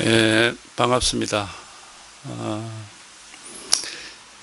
예, 반갑습니다. 어,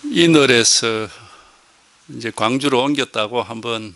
이널에서 이제 광주로 옮겼다고 한번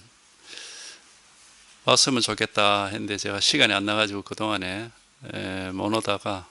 왔으면 좋겠다 했는데 제가 시간이 안 나가지고 그동안에 예, 못 오다가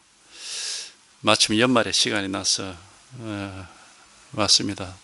마침 연말에 시간이 나서 예, 왔습니다.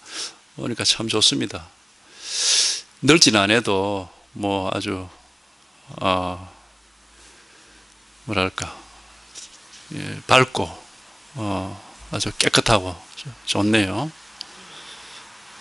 오니까 참 좋습니다. 넓진 않아도 뭐 아주 어, 뭐랄까 예, 밝고 어, 아주 깨끗하고 좋네요.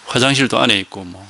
화장실도 안에 있고 뭐.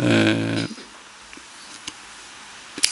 에,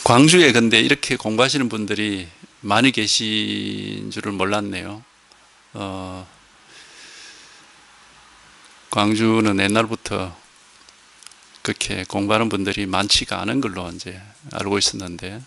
광주에 근데 이렇게 공부하시는 분들이 많이 계신 줄을 몰랐네요. 어, 광주는 옛날부터 그렇게 공부하는 분들이 많지가 않은 걸로 이제 알고 있었는데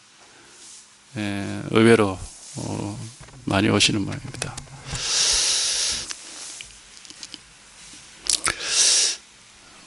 예, 의외로 어, 많이 오시는 모양입니다.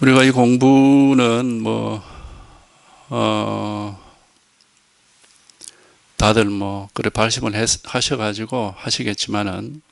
우리가 이 공부는 뭐 어, 다들 뭐 그래 발심을 했, 하셔가지고 하시겠지만은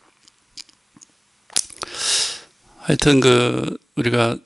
하여튼 그 우리가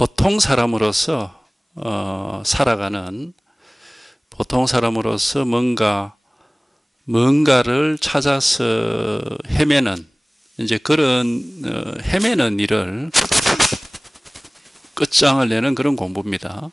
보통 사람으로서 어, 살아가는 보통 사람으로서 뭔가 뭔가를 찾아서 헤매는 이제 그런 어, 헤매는 일을 끝장을 내는 그런 공부입니다.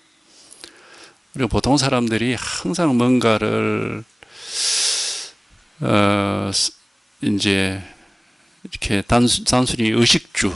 그리고 보통 사람들이 항상 뭔가를 어, 이제 이렇게 단순, 단순히 의식주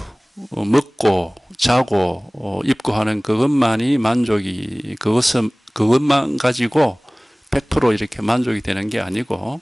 어, 먹고 자고 어, 입고 하는 그것만이 만족이 그것은 그것만 가지고 100% 이렇게 만족이 되는 게 아니고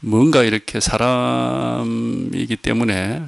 뭔가 이렇게 사람이기 때문에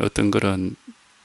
어떤 그런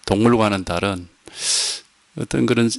동물과는 다른 어떤 그런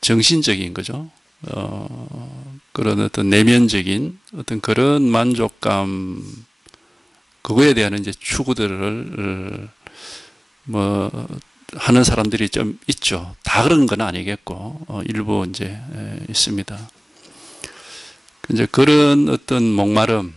정신적인 거죠. 어, 그런 어떤 내면적인 어떤 그런 만족감 그거에 대한 이제 추구들을 뭐 하는 사람들이 좀 있죠. 다 그런 건 아니겠고 어, 일부 이제 있습니다. 이제 그런 어떤 목마름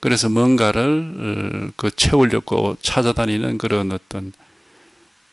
그래서 뭔가를 어, 그 채우려고 찾아다니는 그런 어떤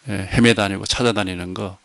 헤매다니고 찾아다니는 거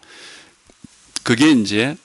그게 이제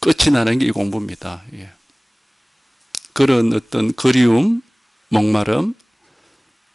끝이 나는 게 이 공부입니다. 예. 그런 어떤 그리움, 목마름, 어,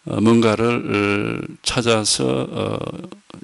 뭔가를 어, 찾아서 어,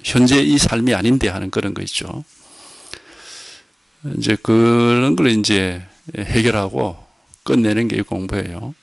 현재 이 삶이 아닌데 하는 그런 거 있죠. 이제 그런 걸 이제 해결하고 끝내는 게 공부예요.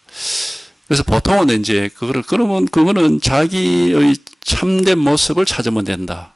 그래서 보통은 이제 그거를 그러면 그거는 자기의 참된 모습을 찾으면 된다.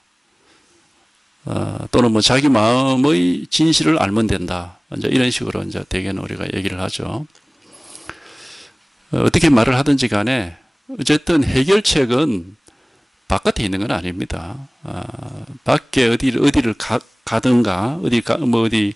어, 또는 뭐 자기 마음의 진실을 알면 된다. 이제 이런 식으로 이제 대개는 우리가 얘기를 하죠. 어 떻게 말을 하든지 간에 어쨌든 해결책은 바깥에 있는 건 아닙니다. 아, 밖에 어디 어디를 가, 가든가 어디 가, 뭐 어디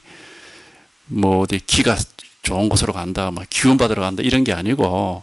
뭐 어디 기가 좋은 곳으로 간다, 막 기운 받으러 간다 이런 게 아니고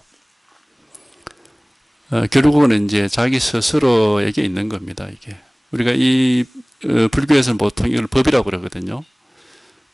어, 결국은 이제 자기 스스로에게 있는 겁니다. 이게 우리가 이 어, 불교에서는 보통 이걸 법이라고 그러거든요.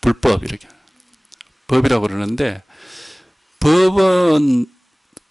불법 이렇게 법이라고 그러는데 법은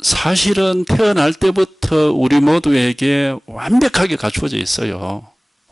사실은 태어날 때부터 우리 모두에게 완벽하게 갖추어져 있어요.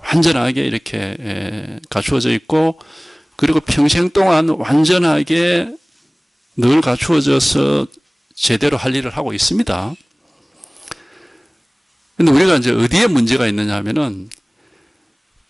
완전하게 이렇게 갖추어져 있고 그리고 평생 동안 완전하게 늘 갖추어져서 제대로 할 일을 하고 있습니다. 근데 우리가 이제 어디에 문제가 있느냐 하면은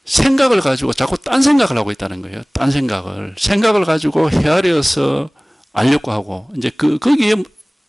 생각을 가지고 자꾸 딴 생각을 하고 있다는 거예요. 딴 생각을. 생각을 가지고 헤아려서 알려고 하고, 이제 그, 거기에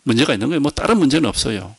문제가 있는 거예요. 뭐 다른 문제는 없어요.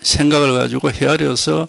생각을 가지고 헤아려서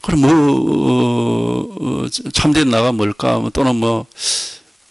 그럼 뭐 어, 어, 참된 나가 뭘까 뭐 또는 뭐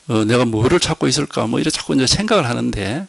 어, 내가 뭐를 찾고 있을까 뭐 이래 자꾸 이제 생각을 하는데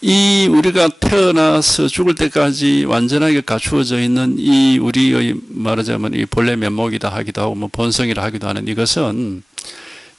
이 우리가 태어나서 죽을 때까지 완전하게 갖추어져 있는 이 우리의 말하자면 이 본래 면목이다 하기도 하고 뭐 본성이라 하기도 하는 이것은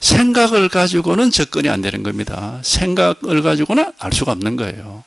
생각을 가지고는 접근이 안 되는 겁니다. 생각을 가지고는 알 수가 없는 거예요.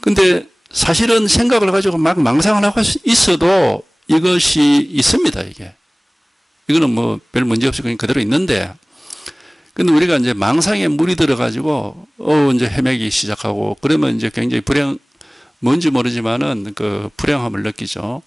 근데 사실은 생각을 가지고 막 망상을 하고 있어도 이것이 있습니다, 이게. 이거는 뭐 별 문제 없이 그냥 그대로 있는데 근데 우리가 이제 망상에 물이 들어가지고, 어, 이제 헤매기 시작하고, 그러면 이제 굉장히 불행, 뭔지 모르지만은 그 불행함을 느끼죠.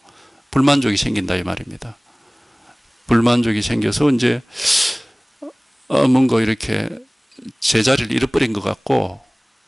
불만족이 생긴다, 이 말입니다. 불만족이 생겨서 이제, 어, 뭔가 이렇게 제자리를 잃어버린 것 같고,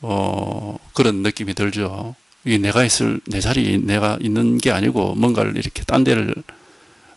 어, 그런 느낌이 들죠. 이 내가 있을, 내 자리, 내가 있는 게 아니고, 뭔가를 이렇게 딴 데를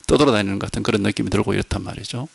떠돌아다니는 것 같은 그런 느낌이 들고 이렇단 말이죠.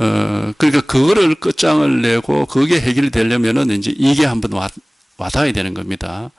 어, 그러니까 그거를 끝장을 내고 그게 해결이 되려면은 이제 이게 한번 와, 와닿아야 되는 겁니다.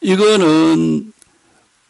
이거는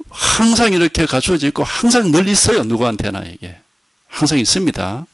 항상 이렇게 갖춰져 있고 항상 늘 있어요. 누구한테나 이게. 항상 있습니다.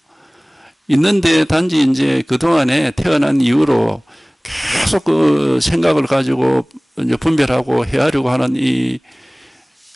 있는데 단지 이제 그동안에 태어난 이후로 계속 그 생각을 가지고 이제 분별하고 헤아려고 하는 이,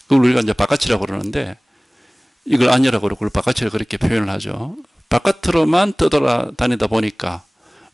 그걸 우리가 이제 바깥이라고 그러는데 이걸 아니라고 그러고 바깥이라고 그렇게 표현을 하죠. 바깥으로만 떠돌아다니다 보니까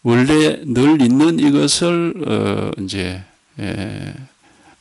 원래 늘 있는 이것을 어 이제 예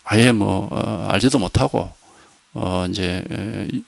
아예 뭐 어 알지도 못하고 어 이제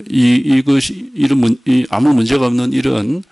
이 이것이 이런 문, 이 아무 문제가 없는 이런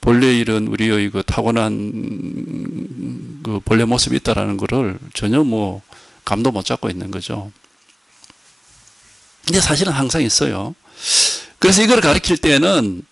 본래 이런 우리의 그 타고난 그 본래 모습이 있다라는 것을 전혀 뭐 감도 못 잡고 있는 거죠. 근데 사실은 항상 있어요. 그래서 이걸 가르칠 때는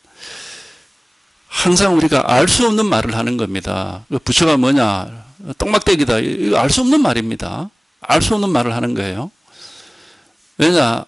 항상 우리가 알 수 없는 말을 하는 겁니다. 그 부처가 뭐냐? 똥막대기다. 이거 알 수 없는 말입니다. 알 수 없는 말을 하는 거예요. 왜냐?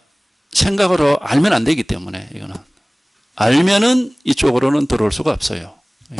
생각으로 알면 안 되기 때문에, 이거는. 알면은 이쪽으로는 들어올 수가 없어요. 예.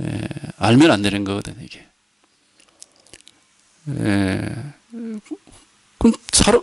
예, 알면 안 되는 거거든, 이게. 예. 그럼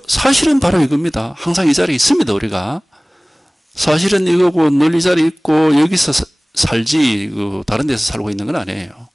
사실은 바로 이겁니다. 항상 이 자리에 있습니다, 우리가. 사실은 이거고 늘이 자리에 있고 여기서 살지 그 다른 데서 살고 있는 건 아니에요.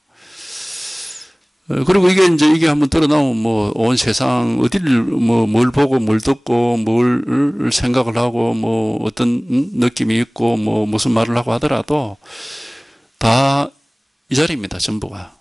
어, 그리고 이게 이제 이게 한번 드러나면 뭐 온 세상 어디를 뭐 뭘 보고 뭘 듣고 뭘 생각을 하고 뭐 어떤 느낌이 있고 뭐 무슨 말을 하고 하더라도 다 이 자리입니다. 전부가.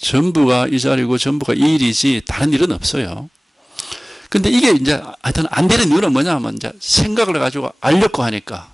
전부가 이 자리고 전부가 이 일이지 다른 일은 없어요. 근데 이게 이제 하여튼 안 되는 이유는 뭐냐 하면 이제 생각을 가지고 알려고 하니까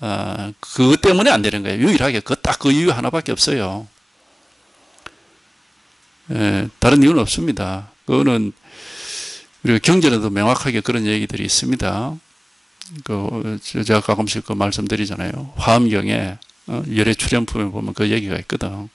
어, 그것 때문에 안 되는 거예요. 유일하게 그 딱그 이유 하나밖에 없어요. 예, 다른 이유는 없습니다. 그거는 우리가 경전에도 명확하게 그런 얘기들이 있습니다. 그 제가 가끔씩 그 말씀드리잖아요. 화엄경에 어, 열애 출연품에 보면 그 얘기가 있거든.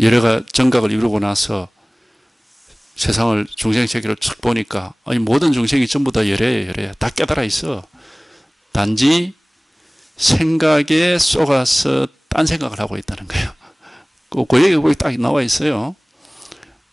열애가 정각을 이루고 나서 세상을 중생 세계를 쭉 보니까 아니 모든 중생이 전부 다 열애예요, 열애. 다 깨달아 있어. 단지 생각에 쏘가서 딴 생각을 하고 있다는 거예요. 그, 그 얘기가 거기 딱 나와 있어요.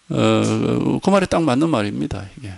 어, 그 말이 딱 맞는 말입니다, 이게.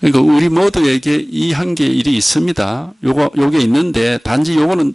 그러니까 우리 모두에게 이한 개의 일이 있습니다. 요거, 요게 있는데, 단지 요거는,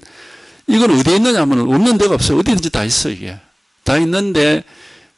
이건 어디에 있느냐 하면 없는 데가 없어요. 어디든지 다 있어, 이게. 다 있는데,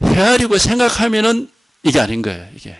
헤아리고 생각하면은 이게 아닌 거예요, 이게.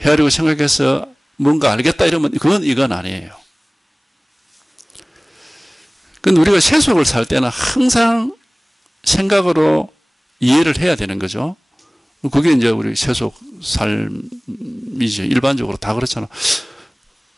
헤아리고 생각해서 뭔가 알겠다 이러면 그건 이건 아니에요. 근데 우리가 세속을 살 때는 항상 생각으로 이해를 해야 되는 거죠. 그게 이제 우리 세속 삶이죠. 일반적으로 다 그렇잖아.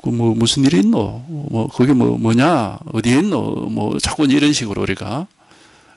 그 뭐 무슨 일이 있노? 뭐 그게 뭐 뭐냐? 어디에 있노? 뭐 자꾸 이런 식으로 우리가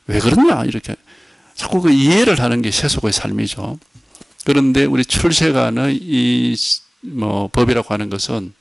왜 그러냐 이렇게 자꾸 그 이해를 하는 게 세속의 삶이죠. 그런데 우리 출세관의 이뭐 법이라고 하는 것은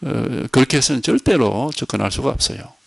어, 그렇게 해서는 절대로 접근할 수가 없어요.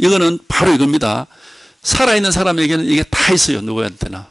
이거는 바로 이겁니다. 살아있는 사람에게는 이게 다 있어요. 누구한테나.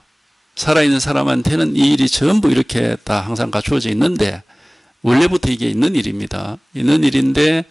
살아있는 사람한테는 이 일이 전부 이렇게 다 항상 갖추어져 있는데 원래부터 이게 있는 일입니다. 있는 일인데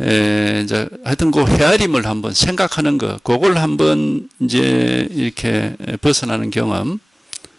에, 이제 하여튼 그 헤아림을 한번 생각하는 거, 그걸 한번 이제 이렇게 벗어나는 경험,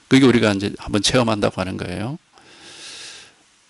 그게 우리가 이제 한번 체험한다고 하는 거예요.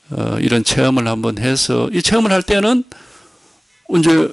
어, 이런 체험을 한번 해서, 이 체험을 할 때는 이제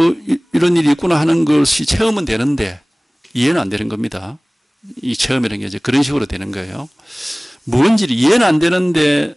어, 이런 일이 있구나 하는 것이 체험은 되는데 이해는 안 되는 겁니다. 이 체험이라는 게 이제 그런 식으로 되는 거예요. 뭔지 이해는 안 되는데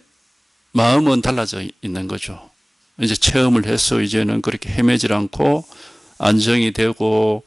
마음은 달라져 있는 거죠. 이제 체험을 해서 이제는 그렇게 헤매질 않고 안정이 되고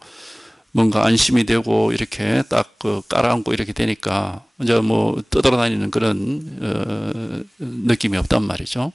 뭔가 안심이 되고 이렇게 딱 그 깔아앉고 이렇게 되니까 이제 뭐 떠돌아다니는 그런 어, 느낌이 없단 말이죠.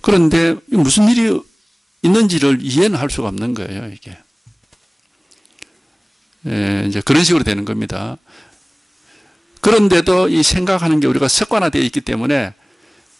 그런데 무슨 일이 있는지를 이해는 할 수가 없는 거예요, 이게. 예, 이제 그런 식으로 되는 겁니다. 그런데도 이 생각하는 게 우리가 습관화되어 있기 때문에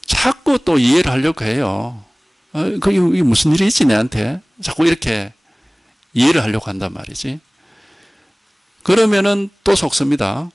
자꾸 또 이해를 하려고 해요. 어, 그게 무슨 일이 있지, 내한테? 자꾸 이렇게 이해를 하려고 한단 말이지. 그러면은 또 속습니다.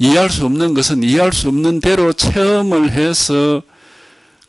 이해할 수 없는 것은 이해할 수 없는 대로 체험을 해서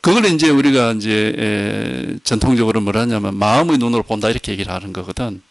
그걸 이제 우리가 이제 전통적으로 뭐라 하냐면 마음의 눈으로 본다 이렇게 얘기를 하는 거거든.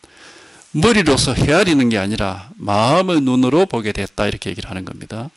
머리로서 헤아리는 게 아니라 마음의 눈으로 보게 됐다 이렇게 얘기를 하는 겁니다.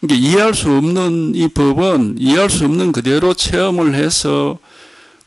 그러니까 이해할 수 없는 이 법은 이해할 수 없는 그대로 체험을 해서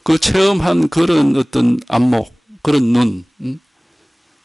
그 체험한 그런 어떤 안목, 그런 눈, 음?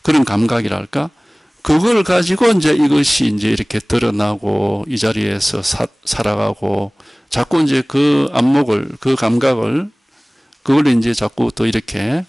그런 감각이랄까? 그걸 가지고 이제 이것이 이제 이렇게 드러나고 이 자리에서 사, 살아가고 자꾸 이제 그 안목을, 그 감각을 그걸 이제 자꾸 또 이렇게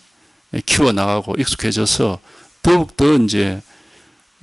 키워나가고 익숙해져서 더욱더 이제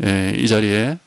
예, 이 자리에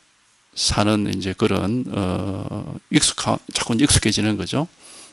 사는 이제 그런, 어, 익숙하, 자꾸 익숙해지는 거죠.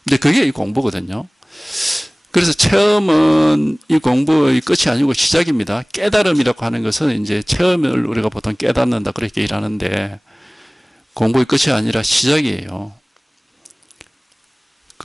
근데 그게 이 공부거든요. 그래서 체험은 이 공부의 끝이 아니고 시작입니다. 깨달음이라고 하는 것은 이제 체험을 우리가 보통 깨닫는다 그렇게 일하는데 공부의 끝이 아니라 시작이에요.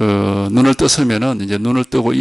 그 눈을 떴으면은 이제 눈을 뜨고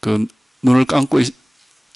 그 눈을 감고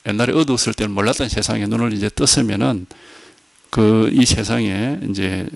옛날에 어두웠을 때는 몰랐던 세상에 눈을 이제 떴으면은 그 이 세상에 이제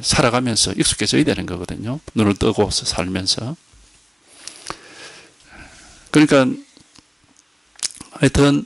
살아가면서 익숙해져야 되는 거거든요. 눈을 뜨고 살면서. 그러니까 하여튼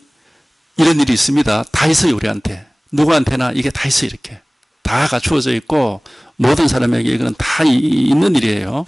이런 일이 있습니다. 다 있어요, 우리한테. 누구한테나 이게 다 있어요, 이렇게. 다 갖추어져 있고 모든 사람에게 이거는 다 있는 일이에요.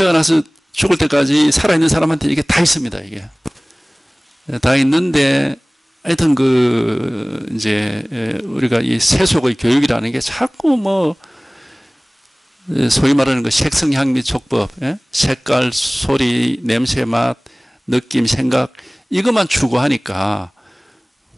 태어나서 죽을 때까지 살아있는 사람한테 이게 다 있습니다, 이게. 다 있는데 하여튼 그 이제 우리가 이 세속의 교육이라는 게 자꾸 뭐 소위 말하는 그 색성 향미 촉법, 예? 색깔, 소리, 냄새, 맛, 느낌, 생각 이것만 추구하니까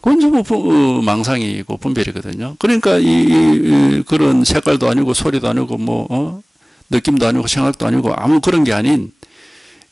그건 전부 어, 망상이고 분별이거든요. 그러니까 이, 이, 그런 색깔도 아니고 소리도 아니고 뭐 어? 느낌도 아니고 생각도 아니고 아무 그런 게 아닌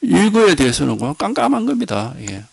이거에 대해서는 그냥 깜깜한 겁니다. 예.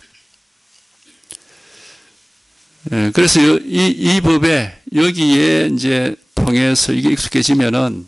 예, 그래서 이, 이 법에 여기에 이제 통해서 이게 익숙해지면은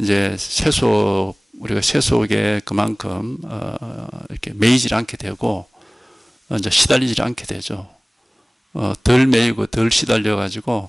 이제 세속 우리가 세속에 그만큼 어, 이렇게 매이질 않게 되고 이제 시달리질 않게 되죠. 어, 덜 매이고 덜 시달려 가지고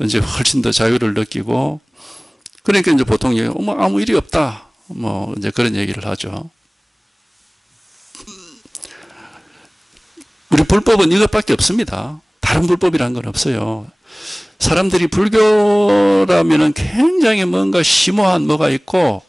이제 훨씬 더 자유를 느끼고 그러니까 이제 보통 어머 아무 일이 없다 뭐 이제 그런 얘기를 하죠. 우리 불법은 이것밖에 없습니다. 다른 불법이란 건 없어요. 사람들이 불교라면은 굉장히 뭔가 심오한 뭐가 있고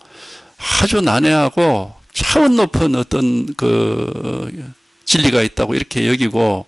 아주 난해하고 차원 높은 어떤 그 진리가 있다고 이렇게 여기고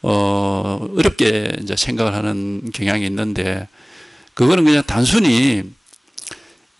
어 어렵게 이제 생각을 하는 경향이 있는데 그거는 그냥 단순히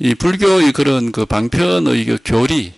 이 불교의 그런 그 방편의 그 교리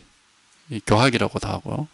교학이라고도 하고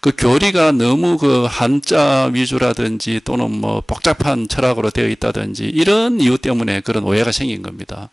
그 교리가 너무 그 한자 위주라든지 또는 뭐 복잡한 철학으로 되어 있다든지 이런 이유 때문에 그런 오해가 생긴 겁니다.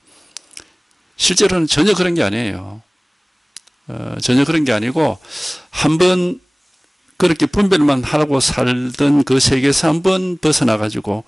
실제로는 전혀 그런 게 아니에요. 어, 전혀 그런 게 아니고 한번 그렇게 분별만 하고 살던 그 세계에서 한번 벗어나 가지고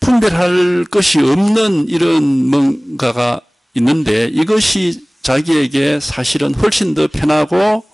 분별할 것이 없는 이런 뭔가가 있는데 이것이 자기에게 사실은 훨씬 더 편하고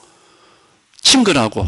친근하고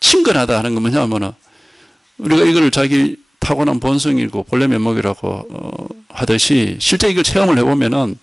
친근하다 하는 건 뭐냐면은 우리가 이걸 자기 타고난 본성이고 본래 면목이라고 어, 하듯이 실제 이걸 체험을 해보면은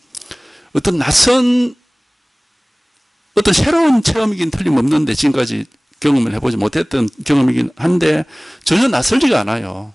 어떤 낯선 어떤 새로운 체험이긴 틀림없는데 지금까지 경험을 해보지 못했던 경험이긴 한데 전혀 낯설지가 않아요.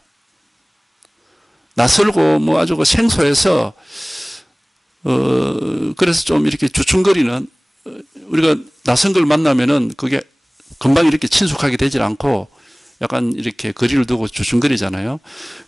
낯설고 뭐 아주 그 생소해서 어 그래서 좀 이렇게 주춤거리는 어, 우리가 낯선 걸 만나면은 그게 금방 이렇게 친숙하게 되질 않고 약간 이렇게 거리를 두고 주춤거리잖아요.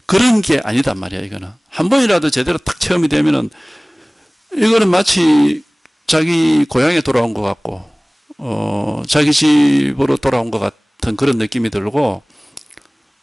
그런 게 아니단 말이야, 이거는. 한 번이라도 제대로 딱 체험이 되면은 이거는 마치 자기 고향에 돌아온 것 같고, 어, 자기 집으로 돌아온 것 같은 그런 느낌이 들고,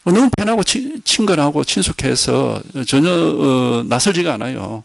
어, 너무 편하고 친, 친근하고 친숙해서 전혀 어, 낯설지가 않아요.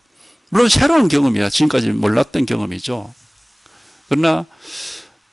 물론 새로운 경험이야. 지금까지 몰랐던 경험이죠. 그러나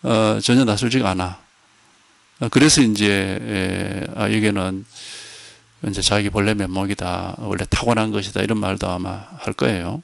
어, 전혀 낯설지가 않아. 어, 그래서 이제 에, 아, 여기는 이제 자기 본래 면목이다, 원래 타고난 것이다 이런 말도 아마 할 거예요.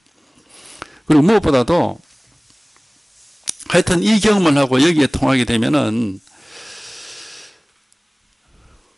그리고 무엇보다도 하여튼 이 경험을 하고 여기에 통하게 되면은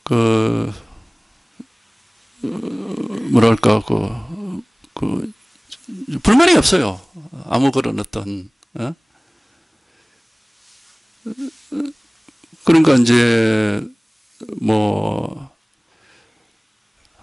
그 어, 뭐랄까 그, 그 불만이 없어요. 아무 그런 어떤 어? 그러니까 이제 뭐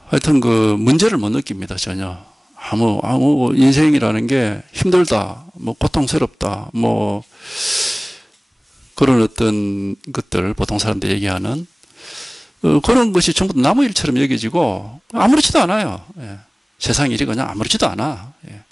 하여튼 그 문제를 못 느낍니다 전혀 아무 아무 인생이라는 게 힘들다 뭐 고통스럽다 뭐 그런 어떤 것들 보통 사람들이 얘기하는 어, 그런 것이 전부 나무 일처럼 여겨지고 아무렇지도 않아요. 예. 세상 일이 그냥 아무렇지도 않아. 예.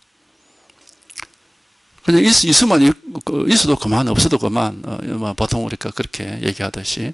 그냥 있, 있으면 있, 그, 있어도 그만 없어도 그만 어, 뭐 보통 우리가 그렇게 얘기하듯이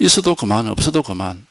있어도 그만 없어도 그만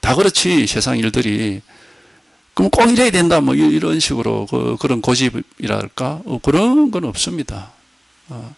다 그렇지 세상 일들이 그럼 꼭 이래야 된다 뭐 이런 식으로 그, 그런 고집이랄까 어, 그런 건 없습니다. 어.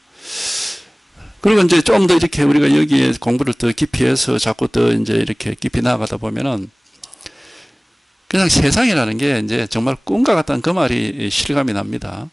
그리고 이제 좀 더 이렇게 우리가 여기에 공부를 더 깊이 해서 자꾸 더 이제 이렇게 깊이 나아가다 보면은 그냥 세상이라는 게 이제 정말 꿈과 같다는 그 말이 실감이 납니다.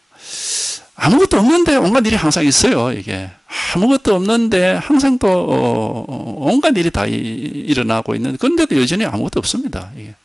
아무것도 없는데 온갖 일이 항상 있어요, 이게. 아무것도 없는데 항상 또, 어, 어 온갖 일이 다 일어나고 있는, 그런데도 여전히 아무것도 없습니다, 이게.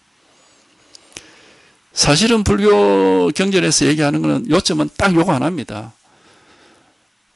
사실은 불교 경전에서 얘기하는 것은 요점은 딱 요거 하나입니다.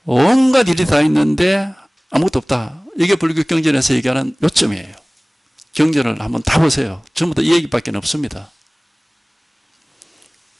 온갖 일이 다 있는데 아무것도 없다. 이게 불교 경전에서 얘기하는 요점이에요. 경전을 한번 다 보세요. 전부 다 이 얘기밖에 없습니다.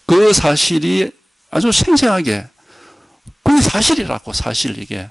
그 사실이 아주 생생하게 그게 사실이라고 사실 이게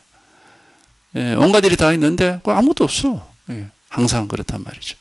예, 온갖 일이 다 있는데 아무것도 없어. 예, 항상 그렇단 말이죠.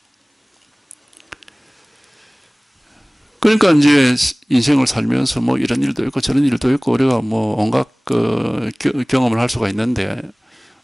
그러니까 이제 인생을 살면서 뭐 이런 일도 있고 저런 일도 있고 우리가 뭐 온갖 그 경험을 할 수가 있는데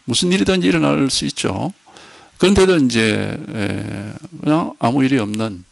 무슨 일이든지 일어날 수 있죠. 그런데도 이제 그냥 아무 일이 없는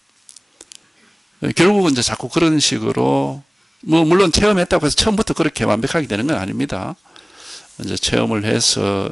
결국은 이제 자꾸 그런 식으로 뭐 물론 체험했다고 해서 처음부터 그렇게 완벽하게 되는 건 아닙니다. 이제 체험을 해서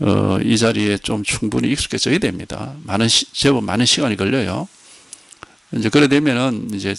어, 이 자리에 좀 충분히 익숙해져야 됩니다. 많은 시, 제법 많은 시간이 걸려요. 이제 그래 되면은 이제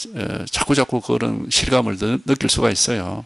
자꾸 자꾸 그런 실감을 느낄 수가 있어요.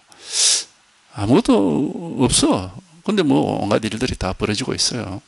아무것도 없어. 근데 뭐 온갖 일들이 다 벌어지고 있어요.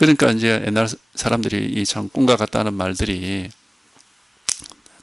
그러니까 이제 옛날 사람들이 이 참 꿈과 같다는 말들이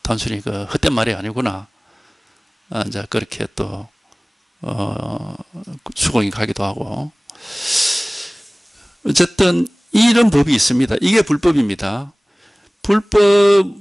단순히 그 헛된 말이 아니구나. 아, 이제 그렇게 또, 어, 수긍이 가기도 하고. 어쨌든 이런 법이 있습니다. 이게 불법입니다. 불법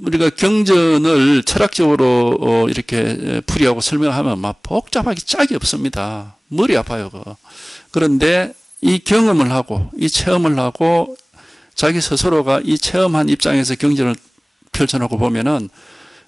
우리가 경전을 철학적으로 어 이렇게 풀이하고 설명하면 막 복잡하게 짝이 없습니다. 머리 아파요. 그거. 그런데 이 경험을 하고 이 체험을 하고 자기 스스로가 이 체험한 입장에서 경전을 펼쳐놓고 보면은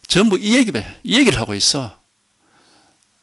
전부 이 얘기, 이 얘기를 하고 있어.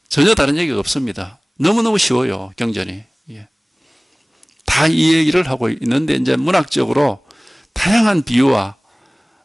전혀 다른 얘기가 없습니다. 너무너무 쉬워요, 경전이. 예. 다이 얘기를 하고 있는데, 이제 문학적으로 다양한 비유와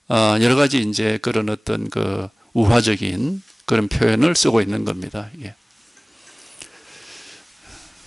어, 여러 가지 이제 그런 어떤 그 우화적인 그런 표현을 쓰고 있는 겁니다. 예.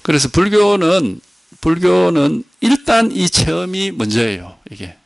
그래서 불교는 불교는 일단 이 체험이 먼저예요. 이게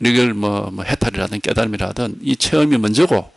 이걸 뭐, 뭐 해탈이라든 깨달음이라든 이 체험이 먼저고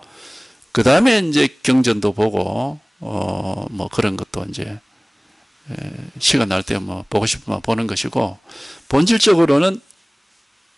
그 다음에 이제 경전도 보고 어 뭐 그런 것도 이제 시간 날 때 뭐 보고 싶으면 보는 것이고 본질적으로는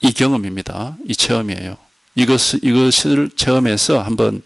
이 경험입니다. 이 체험이에요. 이것, 이것을 체험해서 한번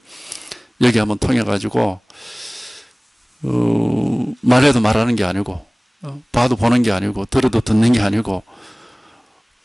여기 한번 통해 가지고, 어, 말해도 말하는 게 아니고, 어, 봐도 보는 게 아니고, 들어도 듣는 게 아니고,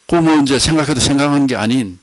그뭐 이제 생각해도 생각한 게 아닌,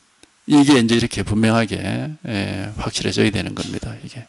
이게 이제 이렇게 분명하게, 예, 확실해져야 되는 겁니다, 이게.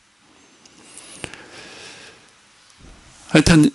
하여튼,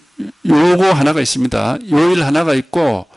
요거 하나가 있습니다. 요일 하나가 있고,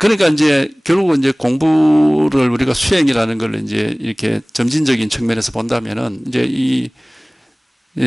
그러니까 이제 결국은 이제 공부를 우리가 수행이라는 걸 이제 이렇게 점진적인 측면에서 본다면은 이제 이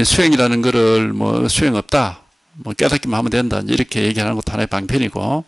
수행이라는 거를 뭐 수행 없다, 뭐 깨닫기만 하면 된다, 이렇게 얘기하는 것도 하나의 방편이고,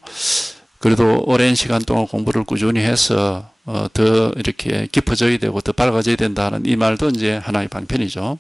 그래도 오랜 시간 동안 공부를 꾸준히 해서 어, 더 이렇게 깊어져야 되고 더 밝아져야 된다는 이 말도 이제 하나의 방편이죠.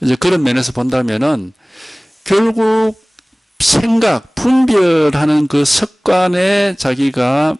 이제 그런 면에서 본다면은 결국 생각, 분별하는 그 습관에 자기가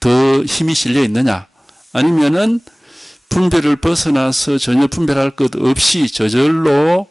더 힘이 실려 있느냐, 아니면은 분별을 벗어나서 전혀 분별할 것 없이 저절로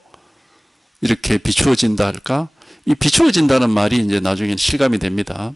이렇게 비추어진다 할까? 이 비추어진다는 말이 이제 나중에 실감이 됩니다.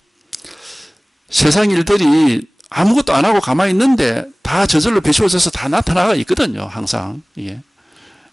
세상 일들이 아무것도 안 하고 가만히 있는데 다 저절로 비추어져서 다 나타나가 있거든요. 항상 이게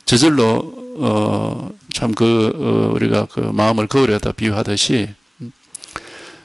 저절로 어, 참그 어, 우리가 그 마음을 거울에다 비유하듯이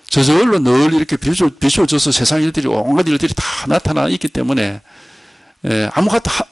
저절로 늘 이렇게 비추, 비춰져서 세상 일들이 온갖 일들이 다 나타나 있기 때문에 예, 아무것도 하,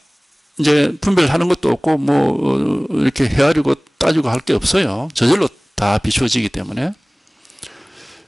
이제 분별하는 것도 없고 뭐 어, 이렇게 헤아리고 따지고 할 게 없어요. 저절로 다 비춰지기 때문에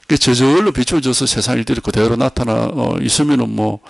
그 저절로 비춰져서 세상 일들이 그대로 나타나 어, 있으면은 뭐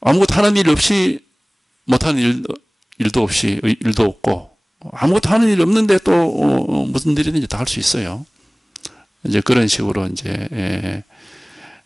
아무것도 하는 일 없이 못하는 일, 일도 없이 일도 없고 아무것도 하는 일 없는데 또 어, 무슨 일이든지 다 할 수 있어요. 이제 그런 식으로 이제 예,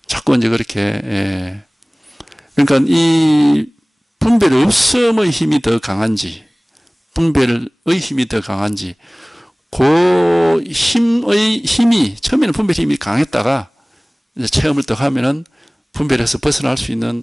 자꾸 이제 그렇게 예, 그러니까 이 분별 없음의 힘이 더 강한지 분별의 힘이 더 강한지 그 힘의 힘이 처음에는 분별 힘이 강했다가 체험을 더 하면은 분별에서 벗어날 수 있는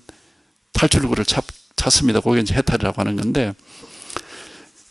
탈출구를 찾, 찾습니다. 그게 이제 해탈이라고 하는 건데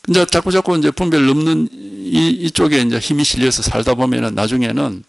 이제 자꾸 자꾸 이제 분별 넘는 이, 이쪽에 이제 힘이 실려서 살다 보면은 나중에는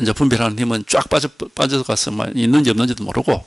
이제 분별하는 힘은 쫙 빠져, 빠져가서 있는지 없는지도 모르고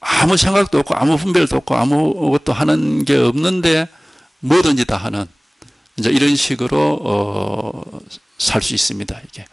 아무 생각도 없고 아무 분별도 없고 아무것도 하는 게 없는데 뭐든지 다 하는 이제 이런 식으로 어, 살 수 있습니다. 이게.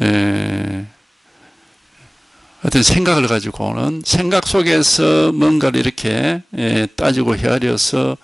에, 어떤 생각을 가지고는 생각 속에서 뭔가를 이렇게 에, 따지고 헤아려서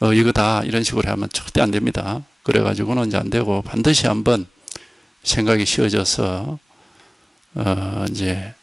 어, 이거 다 이런 식으로 하면 절대 안 됩니다. 그래가지고는 이제 안 되고 반드시 한번 생각이 쉬어져서 어, 이제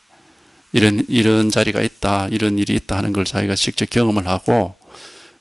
이런 이런 자리가 있다, 이런 일이 있다 하는 걸 자기가 직접 경험을 하고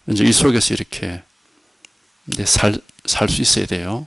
이제 이 속에서 이렇게 이제 살살 수 있어야 돼요.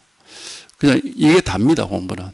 그냥 이게 답니다 공부는.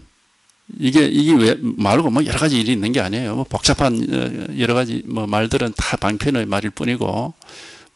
이게 이게 왜 말고 뭐 여러 가지 일이 있는 게 아니에요. 뭐 복잡한 어, 여러 가지 뭐 말들은 다 방편의 말일 뿐이고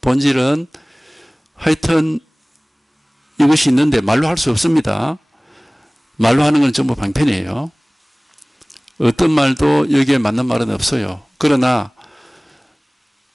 본질은 하여튼 이것이 있는데 말로 할 수 없습니다. 말로 하는 건 전부 방편이에요. 어떤 말도 여기에 맞는 말은 없어요. 그러나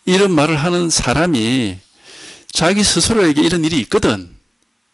이런 말을 하는 사람이 자기 스스로에게 이런 일이 있거든.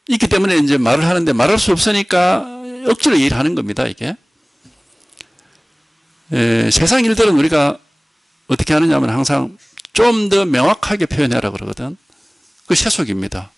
있기 때문에 이제 말을 하는데 말할 수 없으니까 억지로 일하는 겁니다, 이게. 에, 세상 일들은 우리가 어떻게 하느냐면 항상 좀 더 명확하게 표현해라 그러거든. 그 세속입니다.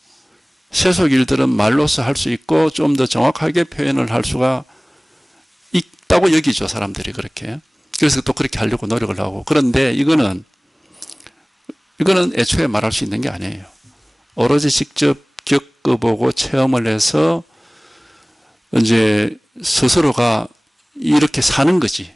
세속 일들은 말로서 할 수 있고 좀 더 정확하게 표현을 할 수가 있다고 여기죠. 사람들이 그렇게. 그래서 또 그렇게 하려고 노력을 하고. 그런데 이거는, 이거는 애초에 말할 수 있는 게 아니에요. 오로지 직접 겪어보고 체험을 해서 이제 스스로가 이렇게 사는 거지.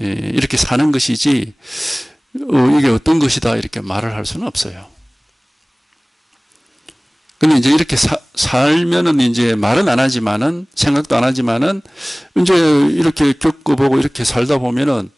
예, 이렇게 사는 것이지, 어, 이게 어떤 것이다, 이렇게 말을 할 수는 없어요. 근데 이제 이렇게 사, 살면은 이제 말은 안 하지만은 생각도 안 하지만은 이제 이렇게 겪어보고 이렇게 살다 보면은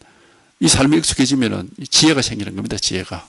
이 삶에 익숙해지면은 지혜가 생기는 겁니다. 지혜가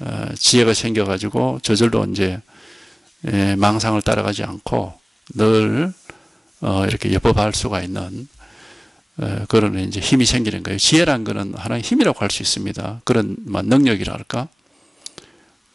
어, 지혜가 생겨가지고 저절로 이제 예, 망상을 따라가지 않고 늘 어, 이렇게 여법할 수가 있는 어, 그런 이제 힘이 생기는 거예요. 지혜란 거는 하나의 힘이라고 할 수 있습니다. 그런 뭐 능력이랄까.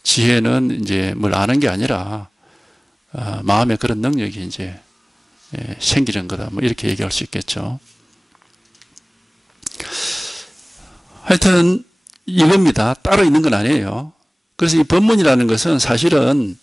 지혜는 이제 뭘 아는 게 아니라 어, 마음에 그런 능력이 이제 예, 생기는 거다. 뭐 이렇게 얘기할 수 있겠죠. 하여튼 이겁니다. 따로 있는 건 아니에요. 그래서 이 법문이라는 것은 사실은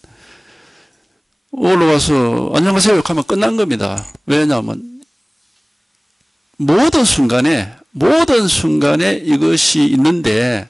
올라와서 안녕하세요 하면 끝난 겁니다. 왜냐하면 모든 순간에 모든 순간에 이것이 있는데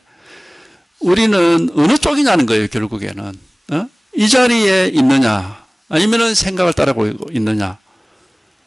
우리는 어느 쪽이냐는 거예요, 결국에는. 어? 이 자리에 있느냐, 아니면은 생각을 따라고 있느냐.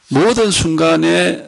모든 순간에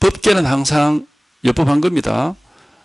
법계는 항상 여법한 겁니다.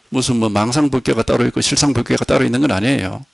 무슨 뭐 망상 법계가 따로 있고 실상 법계가 따로 있는 건 아니에요.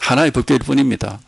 하나의 법계일 뿐입니다.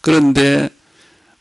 그런데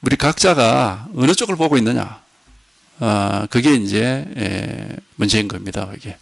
우리 각자가 어느 쪽을 보고 있느냐. 아, 그게 이제, 에, 문제인 겁니다, 이게.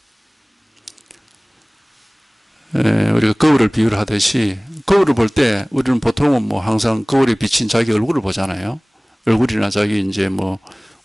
에, 우리가 거울을 비유를 하듯이 거울을 볼 때 우리는 보통은 뭐 항상 거울에 비친 자기 얼굴을 보잖아요. 얼굴이나 자기 이제 뭐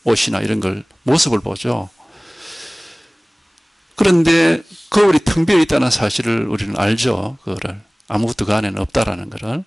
옷이나 이런 걸 모습을 보죠. 그런데 거울이 텅 비어 있다는 사실을 우리는 알죠. 그거를 아무것도 그 안에는 없다라는 것을.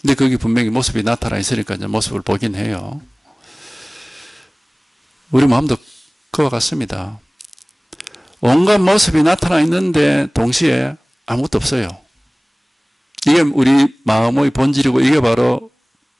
근데 거기 분명히 모습이 나타나 있으니까 이제 모습을 보긴 해요. 우리 마음도 그와 같습니다. 온갖 모습이 나타나 있는데 동시에 아무것도 없어요. 이게 우리 마음의 본질이고 이게 바로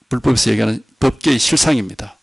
불법에서 얘기하는 법계의 실상입니다.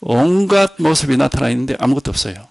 온갖 모습이 나타나 있는데 아무것도 없어요.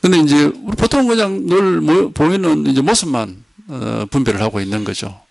근데 이제 보통 그냥 늘뭐 보이는 이제 모습만 어, 분별을 하고 있는 거죠.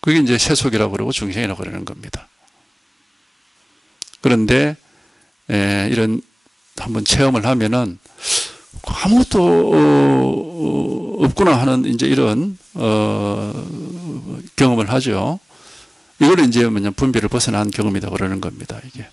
그게 이제 세속이라고 그러고 중생이라고 그러는 겁니다. 그런데 에, 이런 한번 체험을 하면은 아무것도 어, 없구나 하는 이제 이런 어, 경험을 하죠. 이걸 이제 뭐냐 분별을 벗어난 경험이다 그러는 겁니다. 이게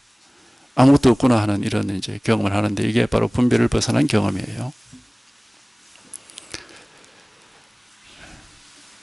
아무것도 없구나 하는 이런 이제 경험을 하는데 이게 바로 분별을 벗어난 경험이에요.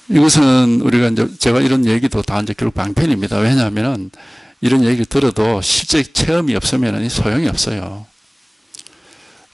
이것은 우리가 이제 제가 이런 얘기도 다 이제 결국 방편입니다. 왜냐하면은 이런 얘기를 들어도 실제 체험이 없으면 소용이 없어요.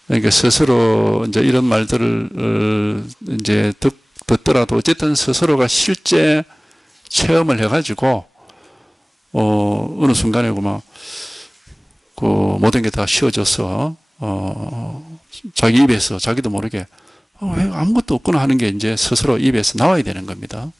그러니까 스스로 이제 이런 말들을 어, 이제 듣, 듣더라도 어쨌든 스스로가 실제 체험을 해가지고 어 어느 순간에 그막 그 모든 게 다 쉬워져서 어 자기 입에서 자기도 모르게 어, 왜 아무것도 없구나 하는 게 이제 스스로 입에서 나와야 되는 겁니다.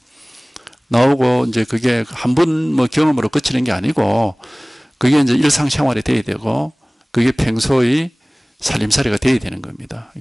나오고 이제 그게 한 번 뭐 경험으로 그치는 게 아니고 그게 이제 일상생활이 돼야 되고 그게 평소의 살림살이가 돼야 되는 겁니다.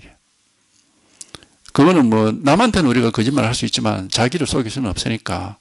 그거는 뭐 남한테는 우리가 거짓말 할수 있지만 자기를 속일 수는 없으니까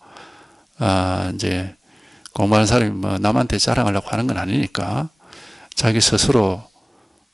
아 이제 공부하는 사람이 뭐 남한테 자랑하려고 하는 건 아니니까 자기 스스로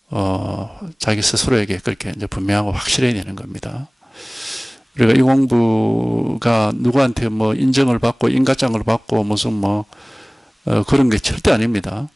어 자기 스스로에게 그렇게 이제 분명하고 확실해야 되는 겁니다. 우리가 이 공부가 누구한테 뭐 인정을 받고 인가장을 받고 무슨 뭐 어, 그런 게 절대 아닙니다.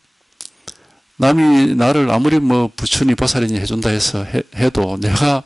남이 나를 아무리 뭐 부처니 보살이니 해준다 해서 해, 도 내가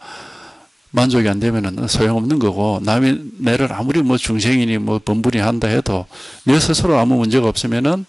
만족이 안 되면은 소용없는 거고 남이 내를 아무리 뭐 중생이니 뭐 범분이 한다 해도 내 스스로 아무 문제가 없으면은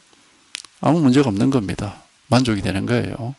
아무 문제가 없는 겁니다. 만족이 되는 거예요.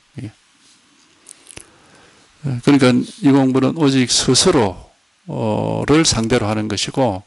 그러니까 이 공부는 오직 스스로를 상대로 하는 것이고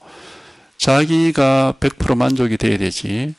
자기가 100% 만족이 돼야 되지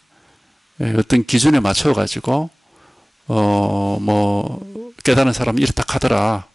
어떤 기준에 맞춰 가지고 어, 뭐, 깨달은 사람이 이렇다 하더라.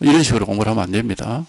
이런 식으로 공부를 하면 안 됩니다.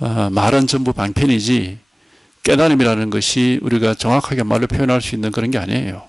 어, 말은 전부 방편이지, 깨달음이라는 것이 우리가 정확하게 말로 표현할 수 있는 그런 게 아니에요.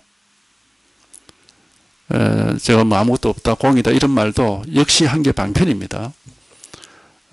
에, 제가 뭐 아무것도 없다, 공이다, 이런 말도 역시 한개 방편입니다.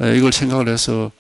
에, 이걸 생각을 해서,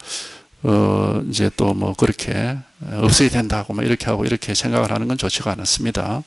어, 이제 또 뭐 그렇게 없어야 된다고 뭐 이렇게 하고 이렇게 생각을 하는 건 좋지가 않았습니다.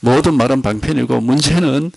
모든 말은 방편이고 문제는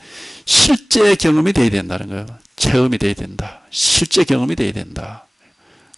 실제 경험이 돼야 된다는 거예요. 체험이 돼야 된다. 실제 경험이 돼야 된다.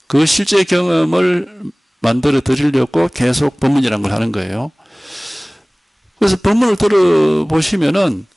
그 실제 경험을 만들어 드리려고 계속 법문이라는 걸 하는 거예요. 그래서 법문을 들어보시면은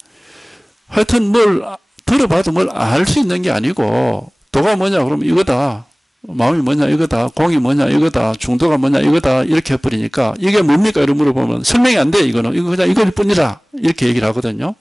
하여튼 뭘 들어봐도 뭘 알 수 있는 게 아니고 도가 뭐냐 그러면 이거다. 마음이 뭐냐 이거다 공이 뭐냐 이거다 중도가 뭐냐 이거다 이렇게 해버리니까 이게 뭡니까 이런 물어보면 설명이 안 돼 이거는 이거 그냥 이걸 뿐이라 이렇게 얘기를 하거든요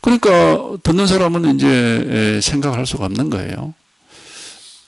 그러니까 듣는 사람은 이제 생각을 할 수가 없는 거예요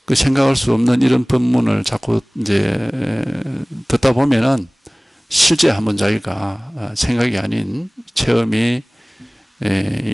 그 생각할 수 없는 이런 법문을 자꾸 이제 듣다 보면은 실제 한번 자기가 생각이 아닌 체험이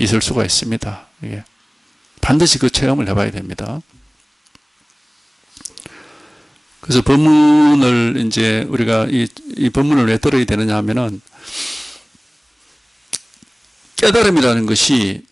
있을 수가 있습니다. 반드시 그 체험을 해봐야 됩니다. 그래서 법문을 이제 우리가 이, 이 법문을 왜 들어야 되느냐 하면은 깨달음이라는 것이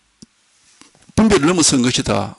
분별을 넘어선 것이다.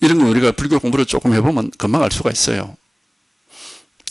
이런 거 우리가 불교 공부를 조금 해보면 금방 알 수가 있어요.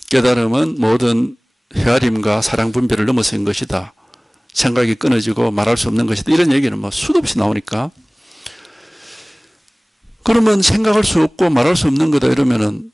깨달음은 모든 헤아림과 사랑 분별을 넘어선 것이다. 생각이 끊어지고 말할 수 없는 것이다. 이런 얘기는 뭐 수도 없이 나오니까. 그러면 생각할 수 없고 말할 수 없는 거다 이러면은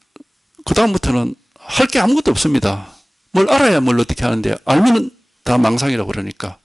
그 다음부터는 할 게 아무것도 없습니다. 뭘 알아야 뭘 어떻게 하는데 알면은 다 망상이라고 그러니까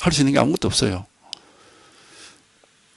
할 수 있는 게 아무것도 없어요.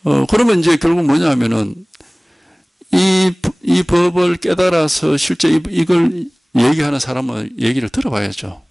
어, 그러면 이제 결국 뭐냐 하면은 이 이 법을 깨달아서 실제 이- 이걸 얘기하는 사람은 얘기를 들어봐야죠.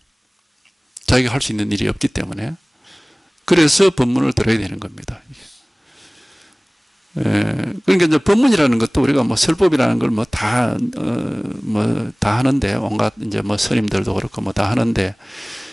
자기가 할 수 있는 일이 없기 때문에. 그래서 법문을 들어야 되는 겁니다. 예, 그러니까 이제 법문이라는 것도 우리가 뭐 설법이라는 걸 뭐 다, 어, 뭐 다 하는데, 온갖 이제 뭐 스님들도 그렇고 뭐 다 하는데,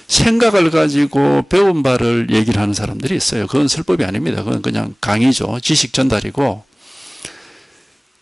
생각을 가지고 배운 바를 얘기를 하는 사람들이 있어요. 그건 설법이 아닙니다. 그건 그냥 강의죠. 지식 전달이고,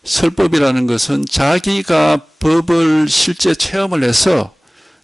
설법이라는 것은 자기가 법을 실제 체험을 해서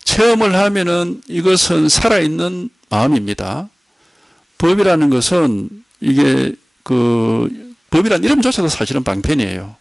체험을 하면은 이것은 살아있는 마음입니다. 법이라는 것은 이게 그 법이란 이름조차도 사실은 방편이에요.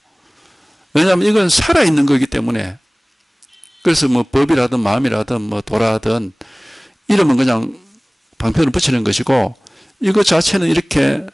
왜냐하면 이건 살아있는 거기 때문에 그래서 뭐 법이라든 마음이라든 뭐 도라든 이름은 그냥 방편을 붙이는 것이고 이것 자체는 이렇게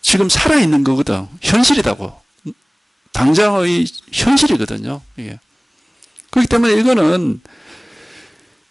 지금 살아있는 거거든. 현실이다고. 당장의 현실이거든요. 이게. 그렇기 때문에 이거는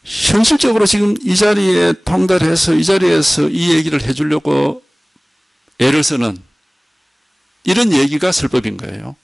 현실적으로 지금 이 자리에 통달해서 이 자리에서 이 얘기를 해주려고 애를 쓰는 이런 얘기가 설법인 거예요.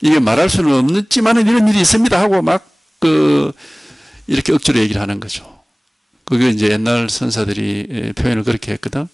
이게 말할 수는 없지만 이런 일이 있습니다 하고 막 그 이렇게 억지로 얘기를 하는 거죠. 그게 이제 옛날 선사들이 표현을 그렇게 했거든.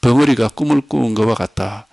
벙어리가 꿈을 꾸은 것과 같다.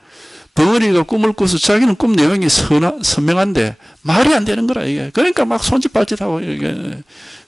벙어리가 꿈을 꾸서 자기는 꿈 내용이 선하, 선명한데 말이 안 되는 거라 이게. 그러니까 막 손짓 발짓하고 이게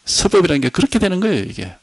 서법이라는 게 그렇게 되는 거예요 이게.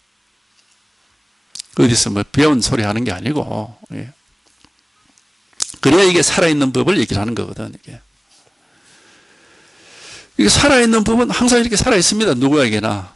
어디서 뭐 배운 소리 하는 게 아니고. 예. 그래야 이게 살아있는 법을 얘기를 하는 거거든 이게. 이게 살아있는 법은 항상 이렇게 살아있습니다. 누구에게나.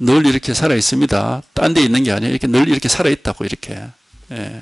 늘 이렇게 살아있습니다. 딴 데 있는 게 아니에요. 이렇게 늘 이렇게 살아있다고, 이렇게. 예.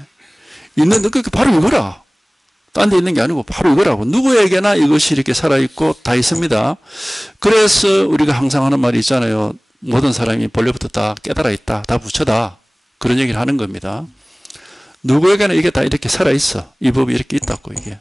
있는, 그, 바로 이거라. 딴 데 있는 게 아니고 바로 이거라고. 누구에게나 이것이 이렇게 살아있고 다 있습니다. 그래서 우리가 항상 하는 말이 있잖아요. 모든 사람이 본래부터 다 깨달아 있다. 다 부처다. 그런 얘기를 하는 겁니다. 누구에게나 이게 다 이렇게 살아있어. 이 법이 이렇게 있다고, 이게.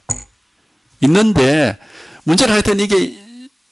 있는데, 문제는 하여튼 이게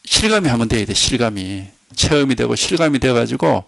실감이 하면 돼야 돼, 실감이. 체험이 되고 실감이 돼가지고,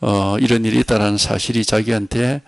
어, 이런 일이 있다는 사실이 자기한테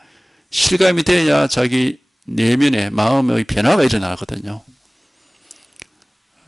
실감이 돼야 자기 내면의 마음의 변화가 일어나거든요.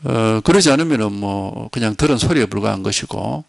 어, 그러지 않으면은 뭐, 그냥 들은 소리에 불과한 것이고,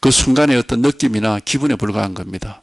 그 순간의 어떤 느낌이나 기분에 불과한 겁니다.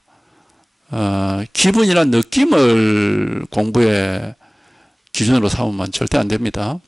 어, 기분이나 느낌을 공부의 기준으로 삼으면 절대 안 됩니다.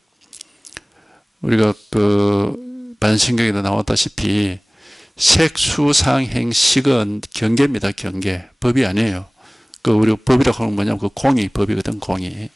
우리가 그 반신경에도 나왔다시피 색수상행식은 경계입니다. 경계. 법이 아니에요. 그 우리 법이라고 하는 건 뭐냐면 그 공이 법이거든. 공이.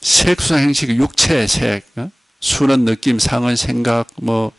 색수상행식이 육체 색, 어? 수는 느낌, 상은 생각, 뭐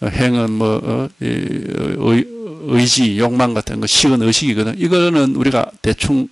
어, 행은 뭐 어, 의, 의지, 욕망 같은 거, 식은 의식이거든. 이거는 우리가 대충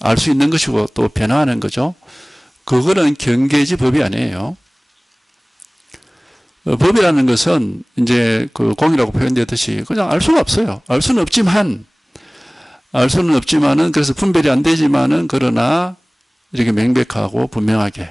알 수 있는 것이고 또 변화하는 거죠. 그거는 경계지 법이 아니에요. 어, 법이라는 것은 이제 그 공이라고 표현되듯이 그냥 알 수가 없어요. 알 수는 없지만 알 수는 없지만은 그래서 분별이 안 되지만은 그러나 이렇게 명백하고 분명하게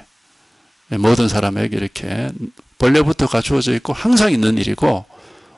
모든 사람에게 이렇게 본래부터 갖추어져 있고 항상 있는 일이고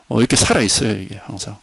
어, 이렇게 살아 있어요 이게 항상.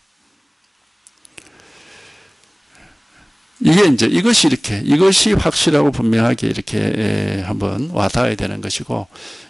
이게 이제 이것이 이렇게 이것이 확실하고 분명하게 이렇게 한번 와닿아야 되는 것이고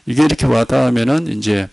이게 이렇게 와닿으면은 이제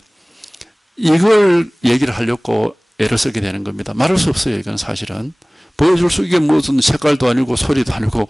이걸 얘기를 하려고 애를 쓰게 되는 겁니다. 말할 수 없어요. 이건 사실은 보여줄 수 이게 무슨 색깔도 아니고 소리도 아니고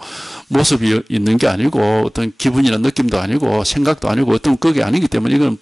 모습이 있는 게 아니고 어떤 기분이나 느낌도 아니고 생각도 아니고 어떤 그게 아니기 때문에 이건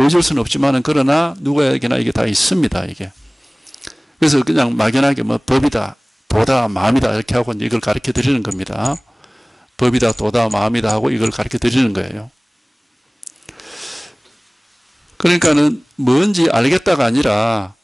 보여줄 수는 없지만은 그러나 누구에게나 이게 다 있습니다. 이게 그래서 그냥 막연하게 뭐 법이다, 도다, 마음이다 이렇게 하고 이걸 가르쳐 드리는 겁니다. 법이다, 도다, 마음이다 하고 이걸 가르쳐 드리는 거예요. 그러니까는 뭔지 알겠다가 아니라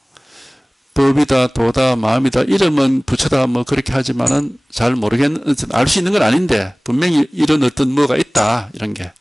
법이다, 도다, 마음이다, 이름은 붙여다 뭐 그렇게 하지만은 잘 모르겠는, 알 수 있는 건 아닌데 분명히 이런 어떤 뭐가 있다, 이런 게.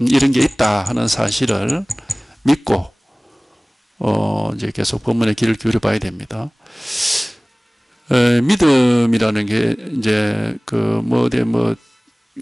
이런 게 있다 하는 사실을 믿고, 어, 이제 계속 법문의 길을 기울여 봐야 됩니다. 에, 믿음이라는 게 이제 그 뭐 어디 뭐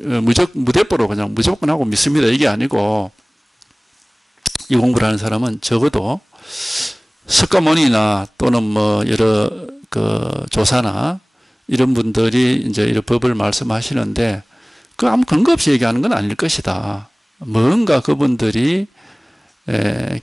어, 무적 무대뽀로 그냥 무조건 하고 믿습니다 이게 아니고 이 공부를 하는 사람은 적어도 석가모니나 또는 뭐 여러 그 조사나 이런 분들이 이제 이런 법을 말씀하시는데 그 아무 근거 없이 얘기하는 건 아닐 것이다. 뭔가 그분들이 에,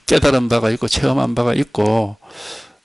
깨달은 바가 있고 체험한 바가 있고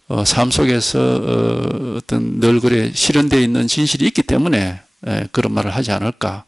어, 삶 속에서 어, 어떤 늘 그래 실현되어 있는 진실이 있기 때문에 에, 그런 말을 하지 않을까.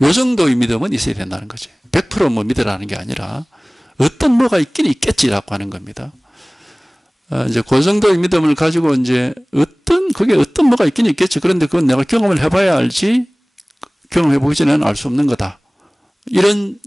요 정도의 믿음은 있어야 된다는 거지. 100%뭐 믿으라는 게 아니라 어떤 뭐가 있긴 있겠지라고 하는 겁니다. 어, 이제 그 정도의 믿음을 가지고 이제 어떤 그게 어떤 뭐가 있긴 있겠지. 그런데 그건 내가 경험을 해봐야 알지 경험해보기 전에는 알 수 없는 거다. 이런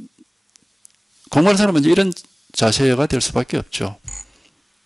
공부하는 사람은 이제 이런 자세가 될 수밖에 없죠.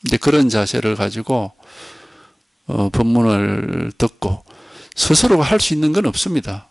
이제 그런 자세를 가지고 어, 본문을 듣고 스스로가 할 수 있는 건 없습니다.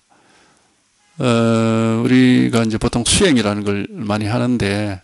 어, 우리가 이제 보통 수행이라는 걸 많이 하는데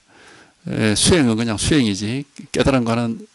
에, 수행은 그냥 수행이지 깨달은 거는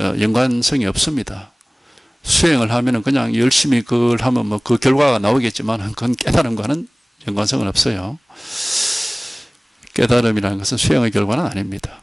어, 연관성이 없습니다. 수행을 하면은 그냥 열심히 그걸 하면 뭐 그 결과가 나오겠지만 그건 깨달은 거는 연관성은 없어요. 깨달음이라는 것은 수행의 결과는 아닙니다.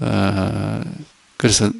어, 그래서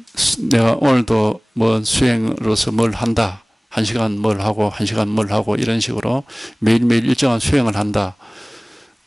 내가 오늘도 뭐 수행으로서 뭘 한다. 한 시간 뭘 하고, 한 시간 뭘 하고, 이런 식으로 매일매일 일정한 수행을 한다.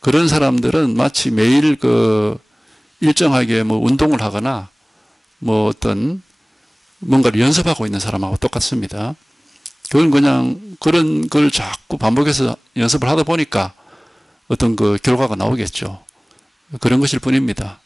그런 사람들은 마치 매일 그 일정하게 뭐 운동을 하거나 뭐 어떤 뭔가를 연습하고 있는 사람하고 똑같습니다. 그건 그냥 그런 걸 자꾸 반복해서 연습을 하다 보니까 어떤 그 결과가 나오겠죠. 그런 것일 뿐입니다.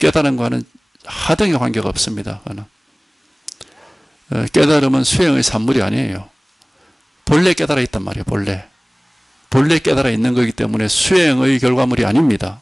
깨달은 과는 하등의 관계가 없습니다. 어, 깨달음은 수행의 산물이 아니에요. 본래 깨달아 있단 말이에요. 본래. 본래 깨달아 있는 거기 때문에 수행의 결과물이 아닙니다.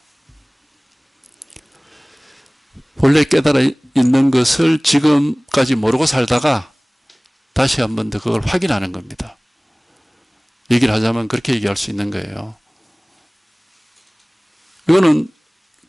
본래 깨달아 있는 것을 지금까지 모르고 살다가 다시 한 번 더 그걸 확인하는 겁니다. 얘기를 하자면 그렇게 얘기할 수 있는 거예요. 이거는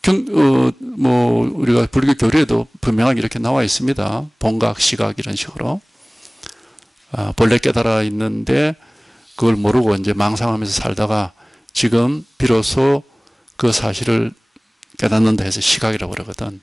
경, 어, 뭐, 우리가 불교 교리에도 분명하게 이렇게 나와 있습니다. 본각, 시각, 이런 식으로. 아, 본래 깨달아 있는데, 그걸 모르고 이제 망상하면서 살다가 지금 비로소 그 사실을 깨닫는다 해서 시각이라고 그러거든.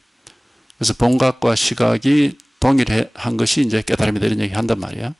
그래서 본각과 시각이 동일한 것이 이제 깨달음이 되는 얘기 한단 말이야.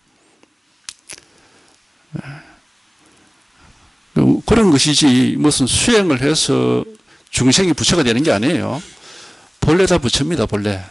그런 것이지 무슨 수행을 해서 중생이 부처가 되는 게 아니에요. 본래 다 부처입니다, 본래.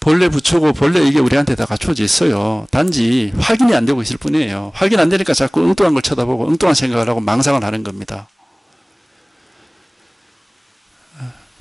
본래 부처고 본래 이게 우리한테 다 갖춰져 있어요. 단지 확인이 안 되고 있을 뿐이에요. 확인 안 되니까 자꾸 엉뚱한 걸 쳐다보고 엉뚱한 생각을 하고 망상을 하는 겁니다.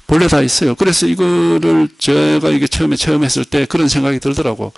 본래 다 있어요. 그래서 이거를 제가 이게 처음에 체험했을 때 그런 생각이 들더라고.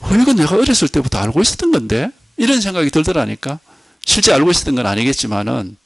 어, 이건 내가 어렸을 때부터 알고 있었던 건데? 이런 생각이 들더라니까. 실제 알고 있었던 건 아니겠지만은,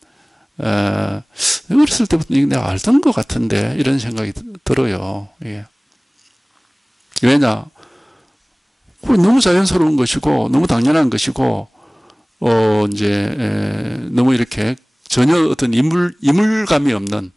에, 어렸을 때부터 내가 알던 것 같은데, 이런 생각이 들어요. 예. 왜냐? 너무 자연스러운 것이고, 너무 당연한 것이고, 어, 이제, 에, 너무 이렇게 전혀 어떤 이물, 이물감이 없는,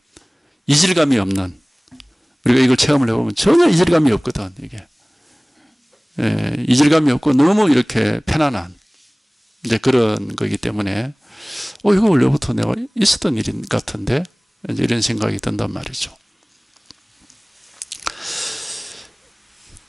이질감이 없는 우리가 이걸 체험을 해보면 전혀 이질감이 없거든 이게 예, 이질감이 없고 너무 이렇게 편안한 이제 그런 거기 때문에 어 이거 원래부터 내가 있었던 일 같은데 이제 이런 생각이 든단 말이죠.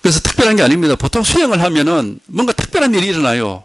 그래서 특별한 게 아닙니다. 보통 수행을 하면은 뭔가 특별한 일이 일어나요.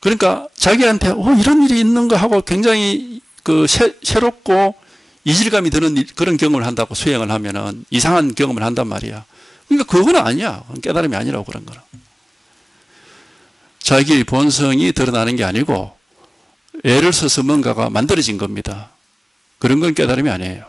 그러니까 자기한테 어 이런 일이 있는가 하고 굉장히 그 새, 새롭고 이질감이 드는 그런 경험을 한다고 수행을 하면은 이상한 경험을 한단 말이야. 그러니까 그건 아니야. 깨달음이 아니라고 그런 거라. 자기의 본성이 드러나는 게 아니고 애를 써서 뭔가가 만들어진 겁니다. 그런 건 깨달음이 아니에요.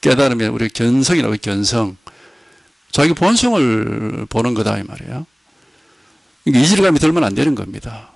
깨달음이 우리 견성이라고 견성. 자기 본성을 보는 거다 이 말이에요. 그러니까 이질감이 들면 안 되는 겁니다.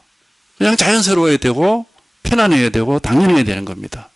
그냥 자연스러워야 되고 편안해야 되고 당연해야 되는 겁니다.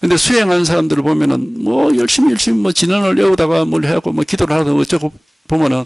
근데 수행하는 사람들을 보면은 뭐 열심히 열심히 뭐 진언을 외우다가 뭘 하고 뭐 기도를 하다 어쩌고 보면은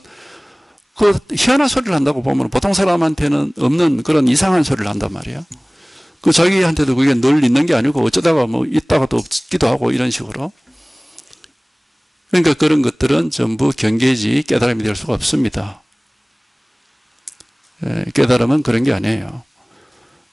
그 희한한 소리를 한다고 보면 보통 사람한테는 없는 그런 이상한 소리를 한단 말이야. 그 자기한테도 그게 늘 있는 게 아니고 어쩌다가 뭐 있다가 또 없기도 하고 이런 식으로. 그러니까 그런 것들은 전부 경계지 깨달음이 될 수가 없습니다. 예, 깨달음은 그런 게 아니에요.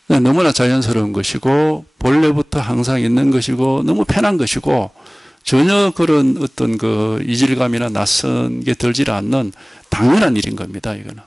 너무나 자연스러운 것이고 본래부터 항상 있는 것이고 너무 편한 것이고 전혀 그런 어떤 그 이질감이나 낯선 게 들지 않는 당연한 일인 겁니다. 이거는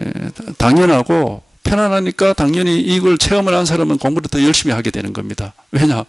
예, 당연하고 편안하니까 당연히 이걸 체험을 한 사람은 공부를 더 열심히 하게 되는 겁니다. 왜냐?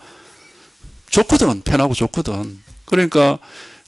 좋거든. 편하고 좋거든. 그러니까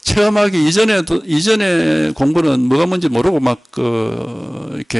체험하기 이전에도, 이전에 공부는 뭐가 뭔지 모르고 막, 그, 이렇게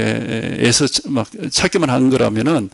애서 막 찾기만 한 거라면은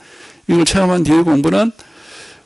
이걸 체험한 뒤에 공부는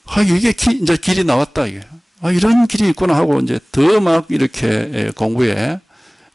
아, 이게 기, 이제 길이 나왔다, 이게. 아, 이런 길이 있구나 하고 이제 더 막 이렇게 공부에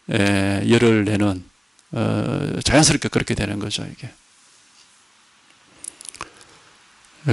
열을 내는, 어, 자연스럽게 그렇게 되는 거죠, 이게.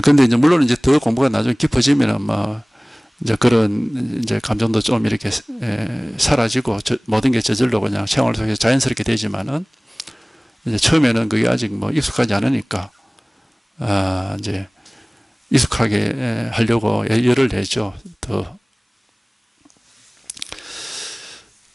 근데 이제 물론 이제 더 공부가 나중에 깊어지면 막 이제 그런 이제 감정도 좀 이렇게 사라지고 저, 모든 게 저절로 그냥 생활 속에서 자연스럽게 되지만은 이제 처음에는 그게 아직 뭐 익숙하지 않으니까 아 이제 익숙하게 하려고 열을 내죠 더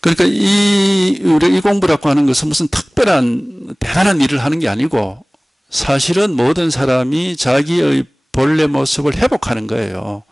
그러니까 이 우리 이 공부라고 하는 것은 무슨 특별한 대단한 일을 하는 게 아니고 사실은 모든 사람이 자기의 본래 모습을 회복하는 거예요.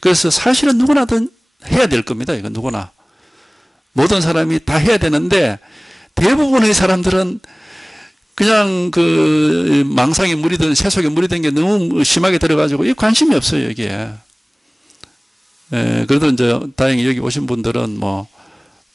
그래서 사실은 누구나든 해야 될 겁니다. 이건 누구나. 모든 사람이 다 해야 되는데 대부분의 사람들은 그냥 그 망상에 물이든 세속에 물이 든 게 너무 심하게 들어가지고 이 관심이 없어요, 여기에. 예, 그래도 이제 다행히 여기 오신 분들은 뭐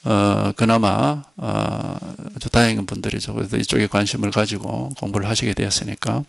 어, 그나마, 어, 아주 다행한 분들이죠. 그래서 이쪽에 관심을 가지고 공부를 하시게 되었으니까.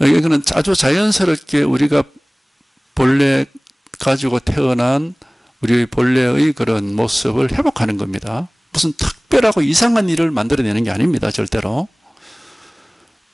이거는 아주 자연스럽게 우리가 본래 가지고 태어난 우리의 본래의 그런 모습을 회복하는 겁니다. 무슨 특별하고 이상한 일을 만들어내는 게 아닙니다. 절대로.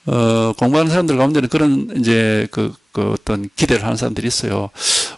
어, 공부하는 사람들 가운데는 그런 이제 그, 그 어떤 기대를 하는 사람들이 있어요.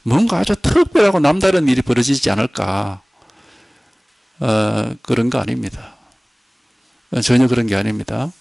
뭔가 아주 특별하고 남다른 일이 벌어지지 않을까. 어, 그런 거 아닙니다. 어, 전혀 그런 게 아닙니다.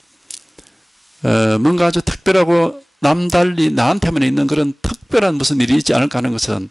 어, 뭔가 아주 특별하고 남달리 나한테만 있는 그런 특별한 무슨 일이 있지 않을까 하는 것은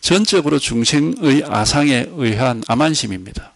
전적으로 중생의 아상에 의한 암안심입니다.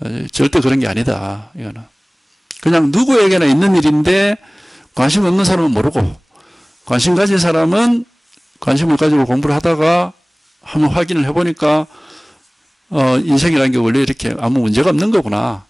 어, 절대 그런 게 아니다. 이거는 그냥 누구에게나 있는 일인데 관심 없는 사람은 모르고 관심 가진 사람은 관심을 가지고 공부를 하다가 한번 확인을 해보니까 어, 인생이라는 게 원래 이렇게 아무 문제가 없는 거구나.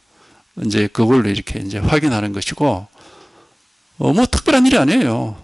이제 그걸로 이렇게 이제 확인하는 것이고, 어, 뭐 특별한 일이 아니에요.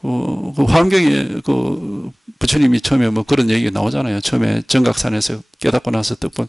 그, 그 환경에, 그, 부처님이 처음에 뭐 그런 얘기가 나오잖아요. 처음에 정각산에서 깨닫고 나서 떡 본,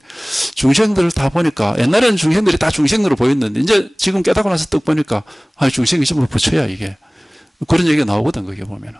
중생들을 다 보니까, 옛날에는 중생들이 다 중생으로 보였는데, 이제 지금 깨닫고 나서 떡 보니까, 아, 중생이 전부 부처야, 이게. 그런 얘기가 나오거든, 그게 보면은.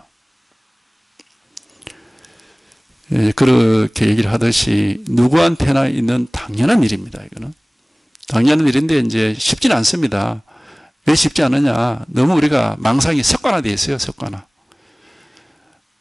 예, 그렇게 얘기를 하듯이 누구한테나 있는 당연한 일입니다. 이거는 당연한 일인데 이제 쉽지는 않습니다. 왜 쉽지 않느냐? 너무 우리가 망상이 습관화되어 있어요. 습관화.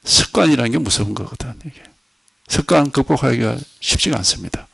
습관이라는 게 무서운 거거든. 이게 습관 극복하기가 쉽지가 않습니다.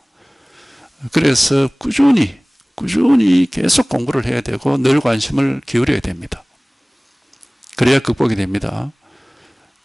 그래서 꾸준히 꾸준히 계속 공부를 해야 되고 늘 관심을 기울여야 됩니다. 그래야 극복이 됩니다.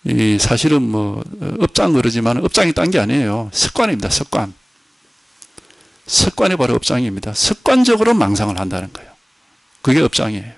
이 사실은 뭐 업장 그러지만 업장이 딴 게 아니에요. 습관입니다. 습관. 습관이 바로 업장입니다. 습관적으로 망상을 한다는 거예요. 그게 업장이에요.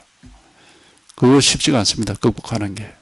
그거 쉽지가 않습니다. 극복하는 게.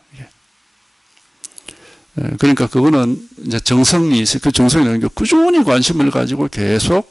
그러니까 그거는 이제 정성이 있어요. 그 정성이라는 게 꾸준히 관심을 가지고 계속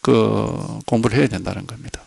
그 공부를 해야 된다는 겁니다.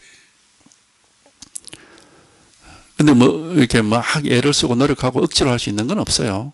근데 뭐 이렇게 막 애를 쓰고 노력하고 억지로 할 수 있는 건 없어요.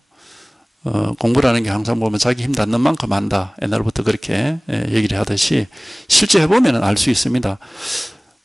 어, 공부라는 게 항상 보면 자기 힘 닿는 만큼 한다. 옛날부터 그렇게 예, 얘기를 하듯이 실제 해보면 알 수 있습니다.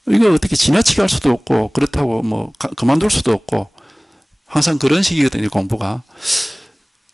이거 어떻게 지나치게 할 수도 없고 그렇다고 뭐 가, 그만둘 수도 없고 항상 그런 식이거든요 공부가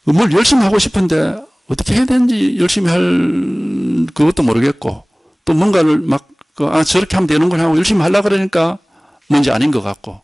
뭘 열심히 하고 싶은데 어떻게 해야 되는지 열심히 할 그것도 모르겠고 또 뭔가를 막 아, 저렇게 하면 되는 걸 하고 열심히 하려 그러니까 뭔지 아닌 것 같고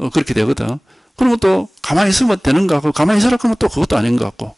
어, 그렇게 되거든. 그러면 또 가만히 있으면 되는 것 같고, 가만히 있으라 하면 또 그것도 아닌 것 같고.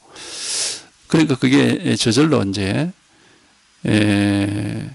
그러니까 그게 저절로 이제, 에,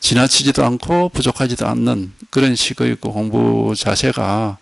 지나치지도 않고 부족하지도 않는 그런 식의 그 공부 자세가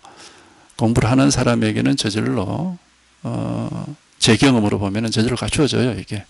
공부를 하는 사람에게는 저절로, 어, 제 경험으로 보면은 저절로 갖추어져요, 이게.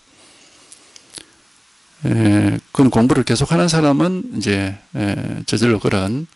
에, 그건 공부를 계속하는 사람은 이제, 에, 저절로 그런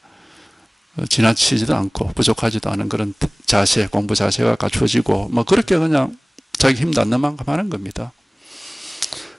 어, 지나치지도 않고 부족하지도 않은 그런 자세, 공부 자세가 갖추어지고 뭐 그렇게 그냥 자기 힘 닿는 만큼 하는 겁니다.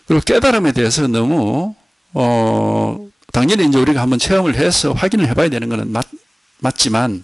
그리고 깨달음에 대해서 너무 어 당연히 이제 우리가 한번 체험을 해서 확인을 해봐야 되는 것은 맞, 맞지만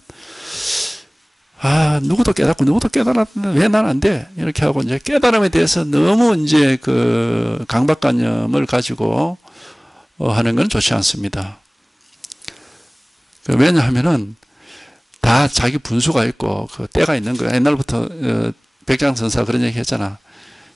아, 누구도 깨닫고 누구도 깨달았는데 왜 난 안 돼? 이렇게 하고 이제 깨달음에 대해서 너무 이제 그 강박관념을 가지고 어, 하는 건 좋지 않습니다. 그 왜냐하면은 다 자기 분수가 있고 그 때가 있는 거야. 옛날부터 어, 백장선사 그런 얘기 했잖아.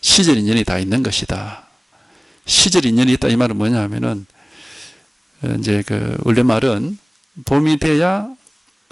시절 인연이 다 있는 것이다. 시절 인연이 있다 이 말은 뭐냐 하면은 어, 이제 그 원래 말은 봄이 돼야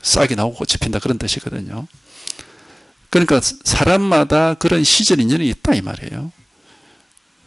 싹이 나오고 꽃이 핀다 그런 뜻이거든요. 그러니까 사람마다 그런 시절 인연이 있다 이 말이에요.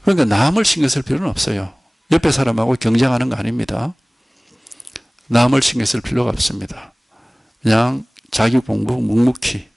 그러니까 남을 신경 쓸 필요는 없어요. 옆에 사람하고 경쟁하는 거 아닙니다. 남을 신경 쓸 필요가 없습니다. 그냥 자기 공부 묵묵히.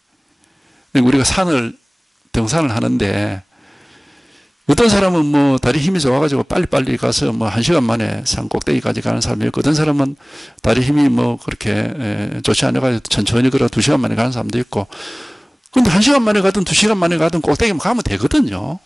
그러니까 우리가 산을 등산을 하는데 어떤 사람은 뭐 다리 힘이 좋아가지고 빨리빨리 가서 뭐 한 시간 만에 산 꼭대기까지 가는 사람이 있고 어떤 사람은 다리 힘이 뭐 그렇게 좋지 않아가지고 천천히 걸어 두 시간 만에 가는 사람도 있고 근데 한 시간 만에 가든 두 시간 만에 가든 꼭대기만 가면 되거든요.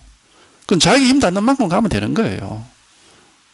그건 자기 힘 닿는 만큼 가면 되는 거예요.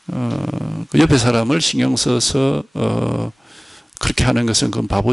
어, 그 옆에 사람을 신경 써서, 어, 그렇게 하는 것은 그건 바보,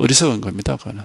어리석은 겁니다. 그거는.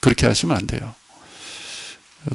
그렇게 하시면 안 돼요.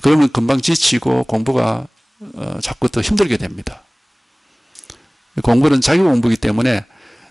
그러면 금방 지치고 공부가 어, 자꾸 더 힘들게 됩니다. 공부는 자기 공부이기 때문에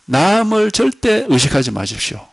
남을 절대 의식하지 마십시오.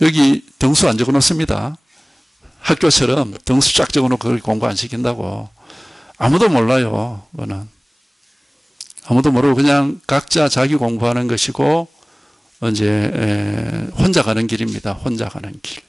여기 등수 안 적어 놓습니다. 학교처럼 등수 쫙 적어 놓고 공부 안 시킨다고. 아무도 몰라요. 그거는. 아무도 모르고 그냥 각자 자기 공부하는 것이고, 이제, 혼자 가는 길입니다. 혼자 가는 길.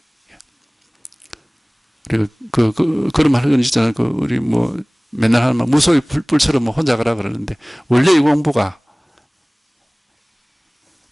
그리고 그, 그, 그런 말을 있잖아요. 그, 우리 뭐, 맨날 하는 말, 무소의 불처럼 뭐 혼자 가라 그러는데, 원래 이 공부가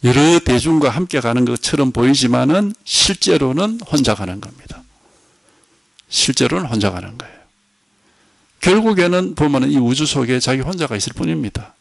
여러 대중과 함께 가는 것처럼 보이지만은 실제로는 혼자 가는 겁니다. 실제로는 혼자 가는 거예요. 결국에는 보면은 이 우주 속에 자기 혼자가 있을 뿐입니다.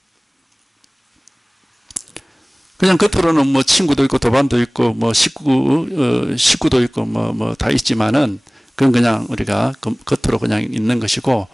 그냥 겉으로는 뭐 친구도 있고 도반도 있고 뭐 식구, 어, 식구도 있고 뭐, 뭐 다 있지만은 그건 그냥 우리가 겉으로 그냥 있는 것이고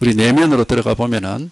우리 내면으로 들어가 보면은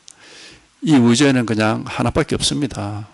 이 우주에는 그냥 하나밖에 없습니다.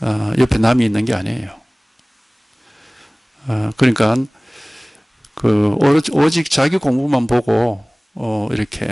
어, 옆에 남이 있는 게 아니에요. 어, 그러니까 그 오직 자기 공부만 보고 어, 이렇게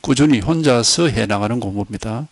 꾸준히 혼자서 해 나가는 공부입니다.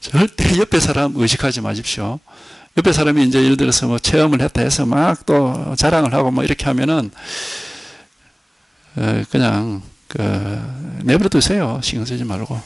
절대 옆에 사람 의식하지 마십시오. 옆에 사람이 이제 예를 들어서 뭐 체험을 했다 해서 막 또 자랑을 하고 뭐 이렇게 하면은 어, 그냥 그 내버려 두세요. 신경 쓰지 말고.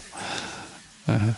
어,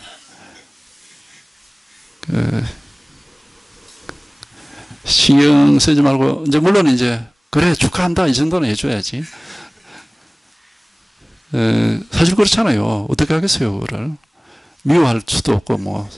그 신경 쓰지 말고 이제 물론 이제 그래 축하한다 이 정도는 해줘야지. 에, 사실 그렇잖아요. 어떻게 하겠어요, 그거를. 미워할 수도 없고, 뭐.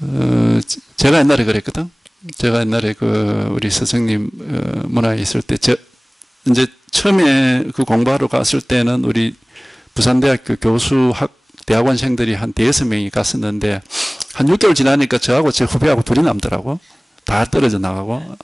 어, 제가 옛날에 그랬거든. 제가 옛날에 그 우리 스승님 어, 문화에 있을 때, 저, 이제 처음에 그 공부하러 갔을 때는 우리 부산대학교 교수학 대학원생들이 한 대여섯 명이 갔었는데 한 6개월 지나니까 저하고 제 후배하고 둘이 남더라고. 다 떨어져 나가고.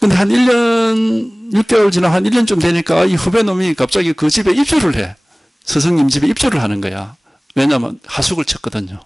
근데 한 1년, 6개월 지나 한 1년쯤 되니까 이 후배 놈이 갑자기 그 집에 입주를 해. 스승님 집에 입주를 하는 거야. 왜냐면 하숙을 쳤거든요.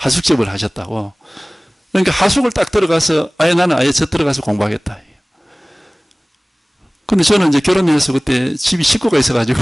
하숙집을 하셨다고. 그러니까 하숙을 딱 들어가서 아예 나는 아예 저 들어가서 공부하겠다. 근데 저는 이제 결혼해서 그때 집이 식구가 있어가지고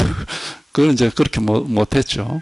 그걸 이제 그렇게 못, 못했죠.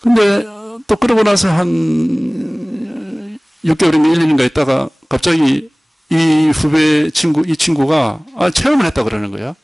근데 또 그러고 나서 한 6개월인가 1년인가 있다가 갑자기 이 후배 친구, 이 친구가 아, 체험을 했다 그러는 거야.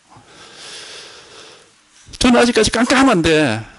저는 아직까지 깜깜한데,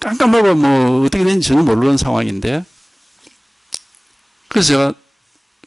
깜깜하고 뭐 어떻게 되는지 전혀 모르는 상황인데, 그래서 제가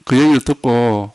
그 얘기를 듣고,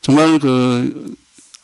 정말 그,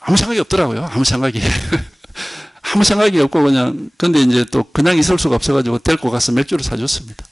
아무 생각이 없더라고요. 아무 생각이. 아무 생각이 없고 그냥, 근데 이제 또 그냥 있을 수가 없어가지고 데리고 가서 맥주를 사줬습니다.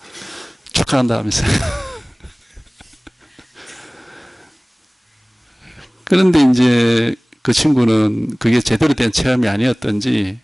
축하한다 하면서. 그런데 이제 그 친구는 그게 제대로 된 체험이 아니었던지,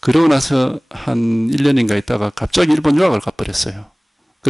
그러고 나서 한 1년인가 있다가 갑자기 일본 유학을 가버렸어요.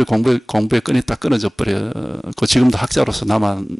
공부, 공부에 끈이 딱 끊어져 버렸고, 지금도 학자로서 남한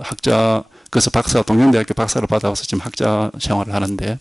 학자, 그래서 박사, 동명대학교 박사를 받아서 지금 학자 생활을 하는데,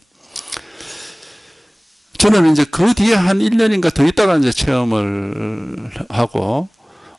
저는 이제 그 뒤에 한 1년인가 더 있다가 이제 체험을 하고,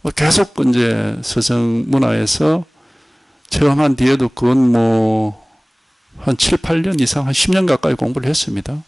뭐 계속 이제 서정 문화에서 체험한 뒤에도 그건 뭐 한 7, 8년 이상, 한 10년 가까이 공부를 했습니다.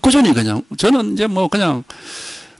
꾸준히 그냥, 저는 이제 뭐 그냥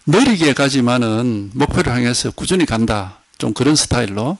느리게 가지만은 목표를 향해서 꾸준히 간다. 좀 그런 스타일로.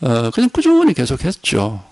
어, 그냥 꾸준히 계속 했죠.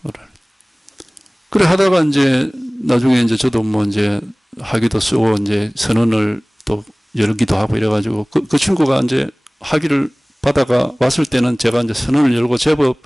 그래 하다가 이제 나중에 이제 저도 뭐 이제 학위도 쓰고 이제 선언을 또 열기도 하고 이래가지고 그, 그 친구가 이제 학위를 받아가 왔을 때는 제가 이제 선언을 열고 제법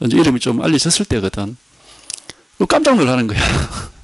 이제 이름이 좀 알려졌을 때거든. 깜짝 놀라는 거야.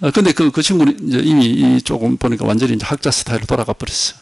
아, 근데 그, 그 친구는 이제 이미 조금 보니까 완전히 이제 학자 스타일로 돌아가 버렸어.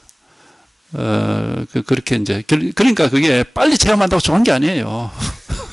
어, 그, 그렇게 이제, 결, 그러니까 그게 빨리 체험한다고 좋은 게 아니에요.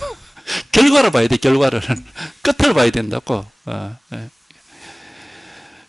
결과를 봐야 돼, 결과를. 끝을 봐야 된다고. 어, 예.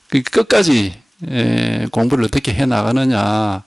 그 끝까지 예, 공부를 어떻게 해 나가느냐.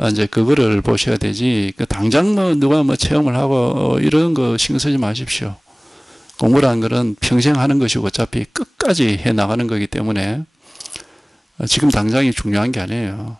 아, 이제 그거를 보셔야 되지. 그 당장 뭐 누가 뭐 체험을 하고 어, 이런 거 신경 쓰지 마십시오. 공부라는 것은 평생 하는 것이고 어차피 끝까지 해 나가는 거기 때문에 어, 지금 당장이 중요한 게 아니에요.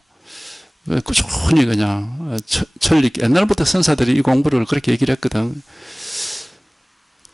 꾸준히 그냥 어, 천리 옛날부터 선사들이 이 공부를 그렇게 얘기를 했거든.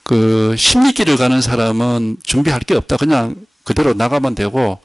그 십리길을 가는 사람은 준비할 게 없다. 그냥 그대로 나가면 되고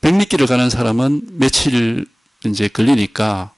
백리길을 가는 사람은 며칠 이제 걸리니까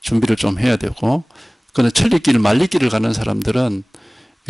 준비를 좀 해야 되고 그런데 천리길, 말리길을 가는 사람들은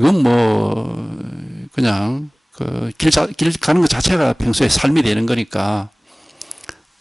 이건 뭐 그냥 그길 길 가는 것 자체가 평소에 삶이 되는 거니까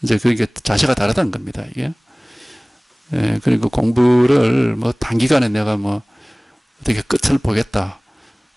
이제 그게 자세가 다르다는 겁니다. 이게. 예, 그리고 공부를 뭐 단기간에 내가 뭐 어떻게 끝을 보겠다.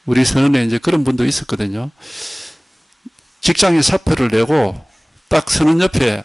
우리 선언에 이제 그런 분도 있었거든요. 직장에 사표를 내고 딱 선언 옆에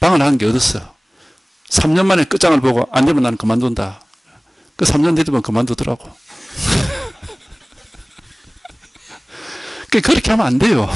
방을 한게 얻었어. 3년 만에 끝장을 보고 안 되면 나는 그만둔다. 그 3년 되면 그만두더라고. 그 그렇게 하면 안 돼요.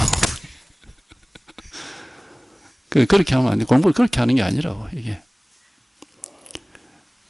그 그렇게 하면 안 돼. 공부를 그렇게 하는 게 아니라고, 이게.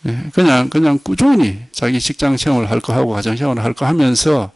예, 그냥, 그냥 꾸준히 자기 직장 생활을 할 거 하고 가정 생활을 할 거 하면서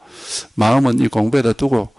마음은 이 공부에다 두고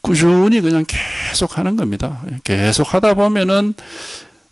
꾸준히 그냥 계속 하는 겁니다. 계속 하다 보면은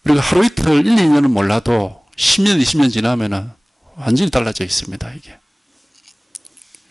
우리가 하루 이틀 1, 2년은 몰라도 10년, 20년 지나면은 완전히 달라져 있습니다, 이게.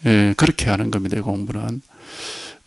예, 그렇게 하는 겁니다, 이 공부는.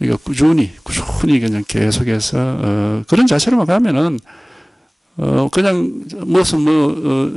그러니까 꾸준히, 꾸준히 그냥 계속해서, 어, 그런 자세로만 가면은, 어, 그냥 무슨 뭐, 어,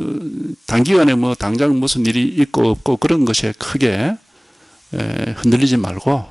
단기간에 뭐 당장 무슨 일이 있고 없고 그런 것에 크게, 에, 흔들리지 말고,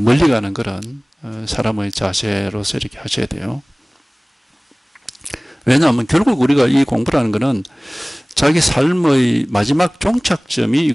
멀리 가는 그런 어, 사람의 자세로서 이렇게 하셔야 돼요. 왜냐하면 결국 우리가 이 공부라는 것은 자기 삶의 마지막 종착점이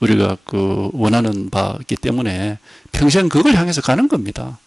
우리가 그 원하는 바이기 때문에 평생 그걸 향해서 가는 겁니다.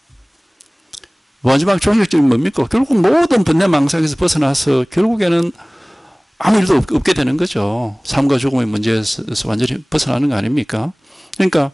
마지막 종착점이 뭡니까? 결국 모든 번뇌 망상에서 벗어나서 결국에는 아무 일도 없게 되는 거죠. 삶과 죽음의 문제에서 완전히 벗어나는 거 아닙니까? 그러니까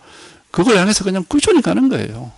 그걸 향해서 그냥 꾸준히 가는 거예요.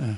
예.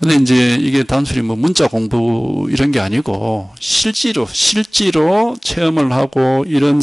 근데 이제 이게 단순히 뭐 문자 공부 이런 게 아니고 실제로 실제로 체험을 하고 이런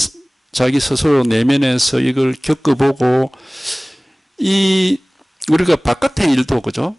자기 스스로 내면에서 이걸 겪어보고 이 우리가 바깥의 일도 그죠?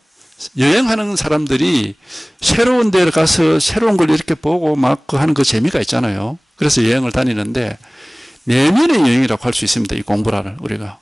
여행하는 사람들이 새로운 데 가서 새로운 걸 이렇게 보고 막그 하는 그 재미가 있잖아요. 그래서 여행을 다니는데 내면의 여행이라고 할 수 있습니다. 이 공부라는 우리가.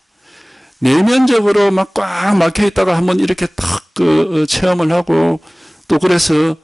내면적으로 막 꽉 막혀 있다가 한번 이렇게 탁그 어, 체험을 하고 또 그래서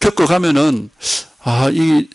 겪어가면은 아, 이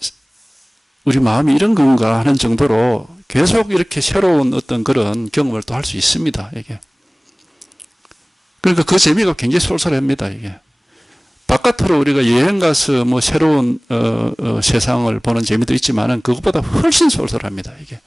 우리 마음이 이런 건가 하는 정도로 계속 이렇게 새로운 어떤 그런 경험을 또 할 수 있습니다. 이게. 그러니까 그 재미가 굉장히 쏠쏠합니다. 이게. 바깥으로 우리가 여행 가서 뭐 새로운 어, 어, 세상을 보는 재미도 있지만은 그것보다 훨씬 쏠쏠합니다. 이게.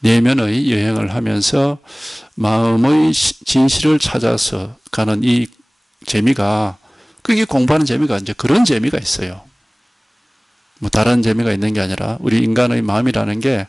내면의 여행을 하면서 마음의 진실을 찾아서 가는 이 재미가 그게 공부하는 재미가 이제 그런 재미가 있어요. 뭐 다른 재미가 있는 게 아니라 우리 인간의 마음이라는 게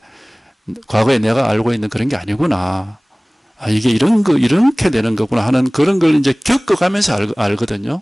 과거에 내가 알고 있는 그런 게 아니구나. 아, 이게 이런 거, 이렇게 되는 거구나 하는 그런 걸 이제 겪어가면서 알, 알거든요.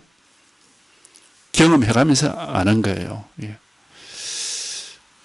경험해가면서 아는 거예요. 예.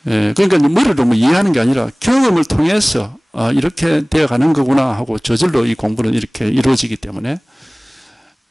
예, 그러니까 머리로 뭐 이해하는 게 아니라 경험을 통해서 아, 이렇게 되어가는 거구나 하고 저절로 이 공부는 이렇게 이루어지기 때문에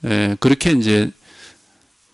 예, 그렇게 이제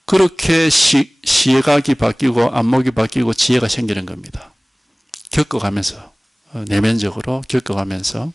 그렇게 시, 시각이 바뀌고 안목이 바뀌고 지혜가 생기는 겁니다. 겪어가면서 어, 내면적으로 겪어가면서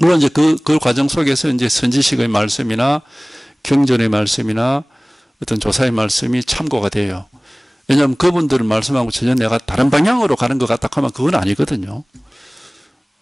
물론 이제 그, 그 과정 속에서 이제 선지식의 말씀이나 경전의 말씀이나 어떤 조사의 말씀이 참고가 돼요. 왜냐하면 그분들 말씀하고 전혀 내가 다른 방향으로 가는 것 같다 하면 그건 아니거든요.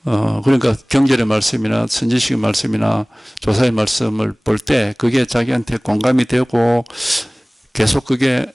어, 그러니까 경전의 말씀이나 선지식의 말씀이나 조사의 말씀을 볼 때 그게 자기한테 공감이 되고 계속 그게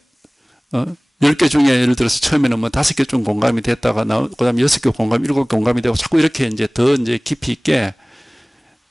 어, 10개 중에 예를 들어서 처음에는 뭐 다섯 개좀 공감이 됐다가 나, 그 다음에 여섯 개 공감, 일곱 개 공감이 되고 자꾸 이렇게 이제 더 이제 깊이 있게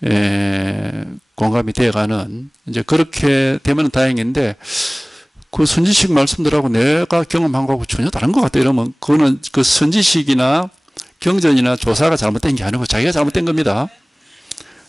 에, 공감이 되어가는 이제 그렇게 되면 다행인데 그 선지식 말씀들하고 내가 경험한 거하고 전혀 다른 것 같다 이러면 그거는 그 선지식이나 경전이나 조사가 잘못된 게 아니고 자기가 잘못된 겁니다.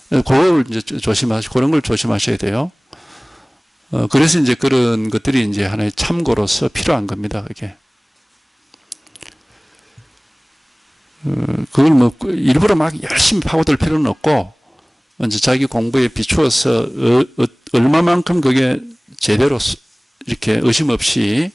그걸 이제 조심하시 그런 걸 조심하셔야 돼요. 어, 그래서 이제 그런 것들이 이제 하나의 참고로서 필요한 겁니다. 그게. 어, 그걸 뭐 일부러 막 열심히 파고들 필요는 없고 이제 자기 공부에 비추어서 어, 어, 얼마만큼 그게 제대로 이렇게 의심 없이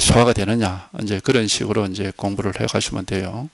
소화가 되느냐 이제 그런 식으로 이제 공부를 해 가시면 돼요.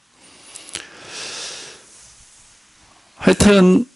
하여튼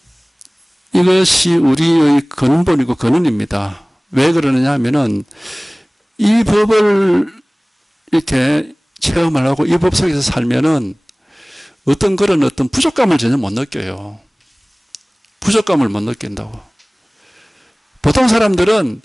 이것이 우리의 근본이고 근원입니다. 왜 그러느냐 하면은 이 법을 이렇게 체험을 하고 이 법 속에서 살면은 어떤 그런 어떤 부족감을 전혀 못 느껴요. 부족감을 못 느낀다고. 보통 사람들은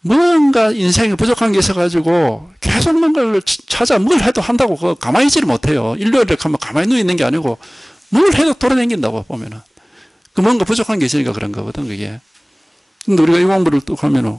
뭔가 인생에 부족한 게 있어가지고 계속 뭔가를 찾아 뭘 해도 한다고 그 가만히 있지를 못해요. 일요일에 가면 가만히 누워 있는 게 아니고 뭘 해도 돌아다닌다고 보면은. 그 뭔가 부족한 게 있으니까 그런 거거든, 그게. 근데 우리가 이 공부를 또 하면은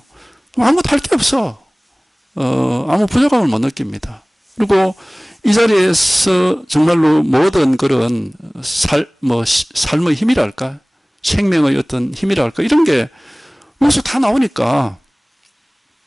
아무것도 할 게 없어. 어, 아무 부족함을 못 느낍니다. 그리고 이 자리에서 정말로 모든 그런 살, 뭐, 삶의 힘이랄까? 생명의 어떤 힘이랄까? 이런 게 여기서 다 나오니까,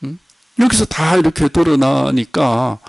음? 여기서 다 이렇게 드러나니까,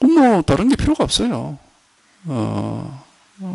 뭐, 다른 게 필요가 없어요. 어,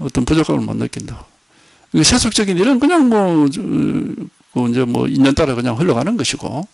어떤 부족함을 못 느낀다. 세속적인 일은 그냥 뭐, 그 이제 뭐, 인연 따라 그냥 흘러가는 것이고,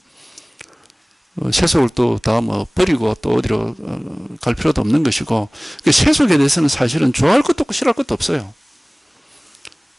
어, 세속을 또 다 뭐 버리고 또 어디로 어, 갈 필요도 없는 것이고, 그 세속에 대해서는 사실은 좋아할 것도 없고 싫어할 것도 없어요.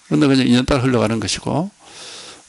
그런데 그냥 인연 따라 흘러가는 것이고,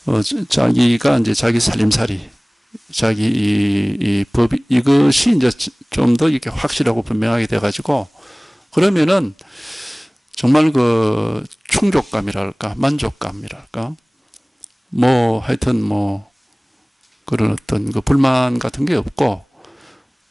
어, 자기가 이제 자기 살림살이, 자기 이, 이 법이, 이것이 이제 좀 더 이렇게 확실하고 분명하게 돼가지고, 그러면은 정말 그 충족감이랄까, 만족감이랄까, 뭐 하여튼 뭐 그런 어떤 그 불만 같은 게 없고,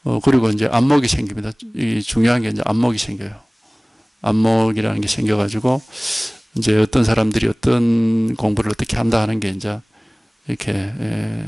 어, 그리고 이제 안목이 생깁니다. 이 중요한 게 이제 안목이 생겨요. 안목이라는 게 생겨가지고, 이제 어떤 사람들이 어떤 공부를 어떻게 한다 하는 게 이제 이렇게 에,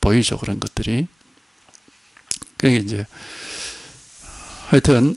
보이죠. 그런 것들이. 그게 이제 하여튼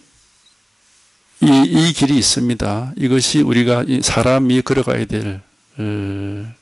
이, 이 길이 있습니다. 이것이 우리가 사람이 걸어가야 될 어,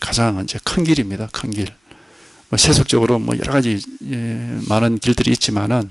가장 이제 큰 길입니다. 큰 길. 뭐 세속적으로 뭐 여러 가지 예, 많은 길들이 있지만은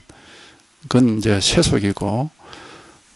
그건 이제 세속이고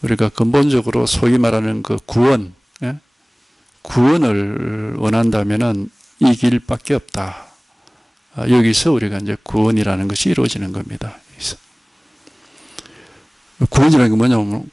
우리가 근본적으로 소위 말하는 그 구원, 예? 구원을 원한다면은 이 길밖에 없다. 아, 여기서 우리가 이제 구원이라는 것이 이루어지는 겁니다. 구원이라는 게 뭐냐면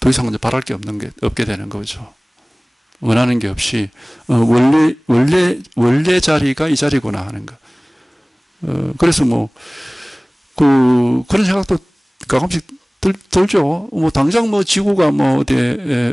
더 이상 이제 바랄 게 없는 게 없게 되는 거죠. 원하는 게 없이 어, 원래 원래 원래 자리가 이 자리구나 하는 거. 어, 그래서 뭐 그 그런 생각도 가끔씩 들, 들죠. 뭐 당장 뭐 지구가 뭐 어디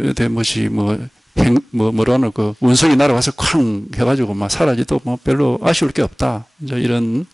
어디 뭐지 뭐 행, 뭐, 뭐라는 그 운석이 날아와서 쾅 해가지고 막 사라지도 뭐 별로 아쉬울 게 없다. 이제 이런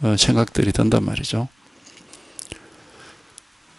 어, 생각들이 든단 말이죠.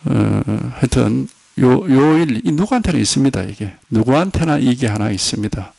어, 하여튼 요, 요 일, 누구한테나 있습니다, 이게. 누구한테나 이게 하나 있습니다.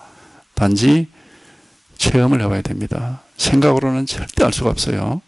단지 체험을 해봐야 됩니다. 생각으로는 절대 알 수가 없어요.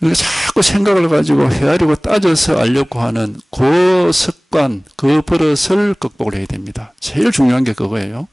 이렇게 자꾸 생각을 가지고 헤아리고 따져서 알려고 하는 그 습관, 그 버릇을 극복을 해야 됩니다. 제일 중요한 게 그거예요.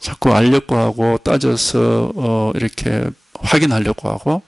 자꾸 알려고 하고 따져서 어, 이렇게 확인하려고 하고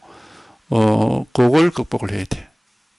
어, 그걸 극복을 해야 돼.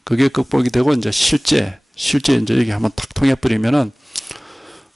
그게 극복이 되고 이제 실제 실제 이제 여기 한번 탁 통해 버리면은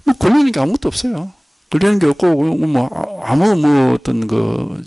뭐 걸리는 게 아무것도 없어요. 걸리는 게 없고 뭐 아무 뭐 어떤 그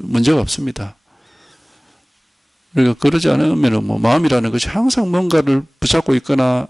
문제가 없습니다. 그러니까 그러지 않으면 뭐 마음이라는 것이 항상 뭔가를 붙잡고 있거나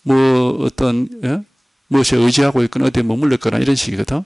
뭐 어떤 예? 무엇에 의지하고 있거나 어디에 머물러 있거나 이런 식이거든.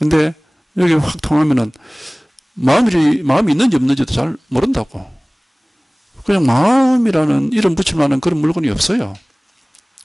근데 여기 확 통하면은 마음이 마음이 있는지 없는지도 잘 모른다고. 그냥 마음이라는 이름 붙일 만한 그런 물건이 없어요.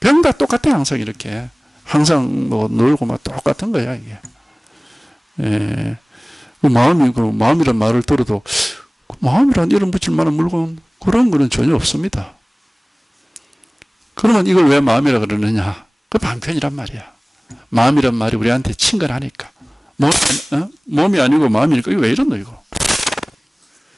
다 똑같아 항상 이렇게. 항상 뭐 놀고 막 똑같은 거야 이게. 예. 그 마음이 그 마음이란 말을 들어도 그 마음이란 이름 붙일 만한 물건 그런 거는 전혀 없습니다. 그러면 이걸 왜 마음이라 그러느냐? 그 방편이란 말이야. 마음이란 말이 우리한테 친근하니까. 몸, 어? 몸이 아니고 마음이니까 이거 왜 이러노 이거?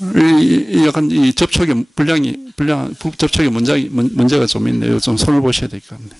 이, 이 약간 이 접촉의 불량이 불량 접촉의 문장이 문, 문제가 좀 있네요. 좀 손을 보셔야 될 것 같네.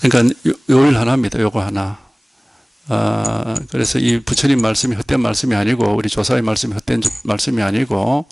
그러니까 요, 요일 하나입니다. 요거 하나. 아, 그래서 이 부처님 말씀이 헛된 말씀이 아니고 우리 조사의 말씀이 헛된 말씀이 아니고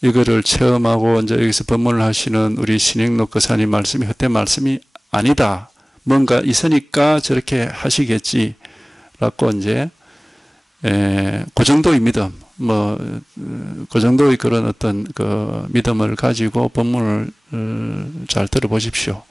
이거를 체험하고 이제 여기서 법문을 하시는 우리 신행록 거사님 말씀이 헛된 말씀이 아니다. 뭔가 있으니까 저렇게 하시겠지. 라고 이제 에, 그 정도의 믿음, 뭐, 그 정도의 그런 어떤 그 믿음을 가지고 법문을 어, 잘 들어보십시오.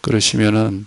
그러시면은,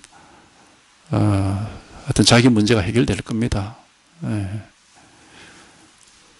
어, 어떤 자기 문제가 해결될 겁니다. 예.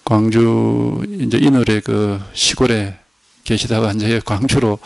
광주, 이제 이늘에 그 시골에 계시다가 이제 광주로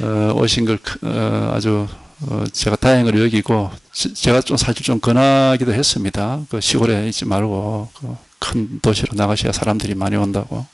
어, 오신 걸 어, 아주 어, 제가 다행을 여기고 제가 좀 사실 좀 권하기도 했습니다. 그 시골에 있지 말고 그 큰 도시로 나가셔야 사람들이 많이 온다고.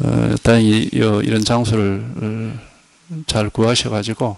어, 다행히 이런 장소를 어, 잘 구하셔가지고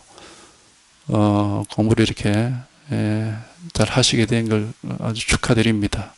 어, 공부를 이렇게 예, 잘 하시게 된 걸 아주 축하드립니다.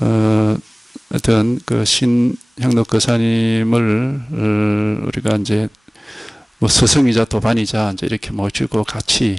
어, 어떤 그 신형록 거사님을 어, 우리가 이제 뭐 스승이자 도반이자 이제 이렇게 모시고 같이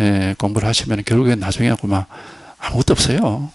예, 공부를 하시면 결국엔 나중에 하고만 아무것도 없어요.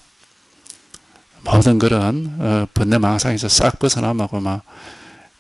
모든 그런 어, 번뇌망상에서 싹 벗어나고 막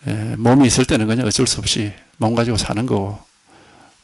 예, 몸이 있을 때는 그냥 어쩔 수 없이 몸 가지고 사는 거고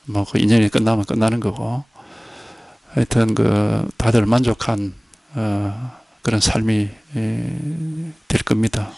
뭐 그 인연이 끝나면 끝나는 거고 하여튼 그 다들 만족한 어, 그런 삶이 예, 될 겁니다.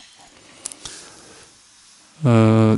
어,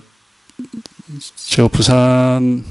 저 부산에서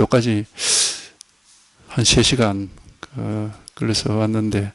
여기까지 한 3시간 그 걸려서 왔는데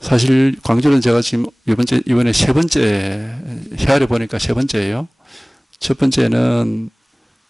사실 광주는 제가 지금 이번 째, 이번에 세 번째 헤아려 보니까 세 번째예요. 첫 번째는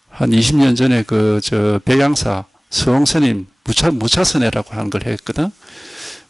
한 20년 전에 그 저 백양사 수홍스님 무차 무차선회라고 하는 걸 했거든.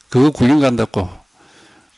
그거 구경 간다고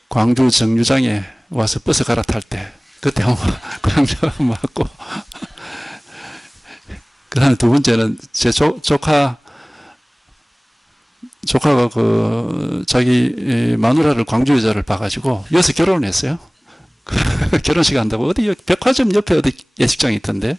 광주 정류장에 와서 버스 갈아탈 때 그때 한번 광주 맞고 그 다음에 두 번째는 제 조, 조카, 조카가 그 자기 마누라를 광주 여자를 봐가지고 여기서 결혼을 했어요. 결혼식 한다고 어디 백화점 옆에 어디 예식장이 있던데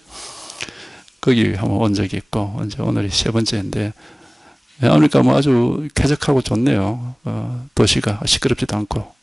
거기 한번 온 적이 있고 이제 오늘이 세 번째인데 아메리카 뭐 아주 쾌적하고 좋네요. 어, 도시가 시끄럽지도 않고.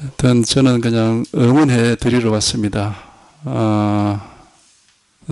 하여튼 저는 그냥 응원해 드리러 왔습니다. 어,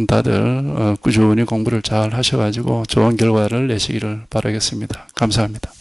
다들 어, 꾸준히 공부를 잘 하셔가지고 좋은 결과를 내시기를 바라겠습니다. 감사합니다.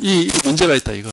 이 문제가 있다 이거.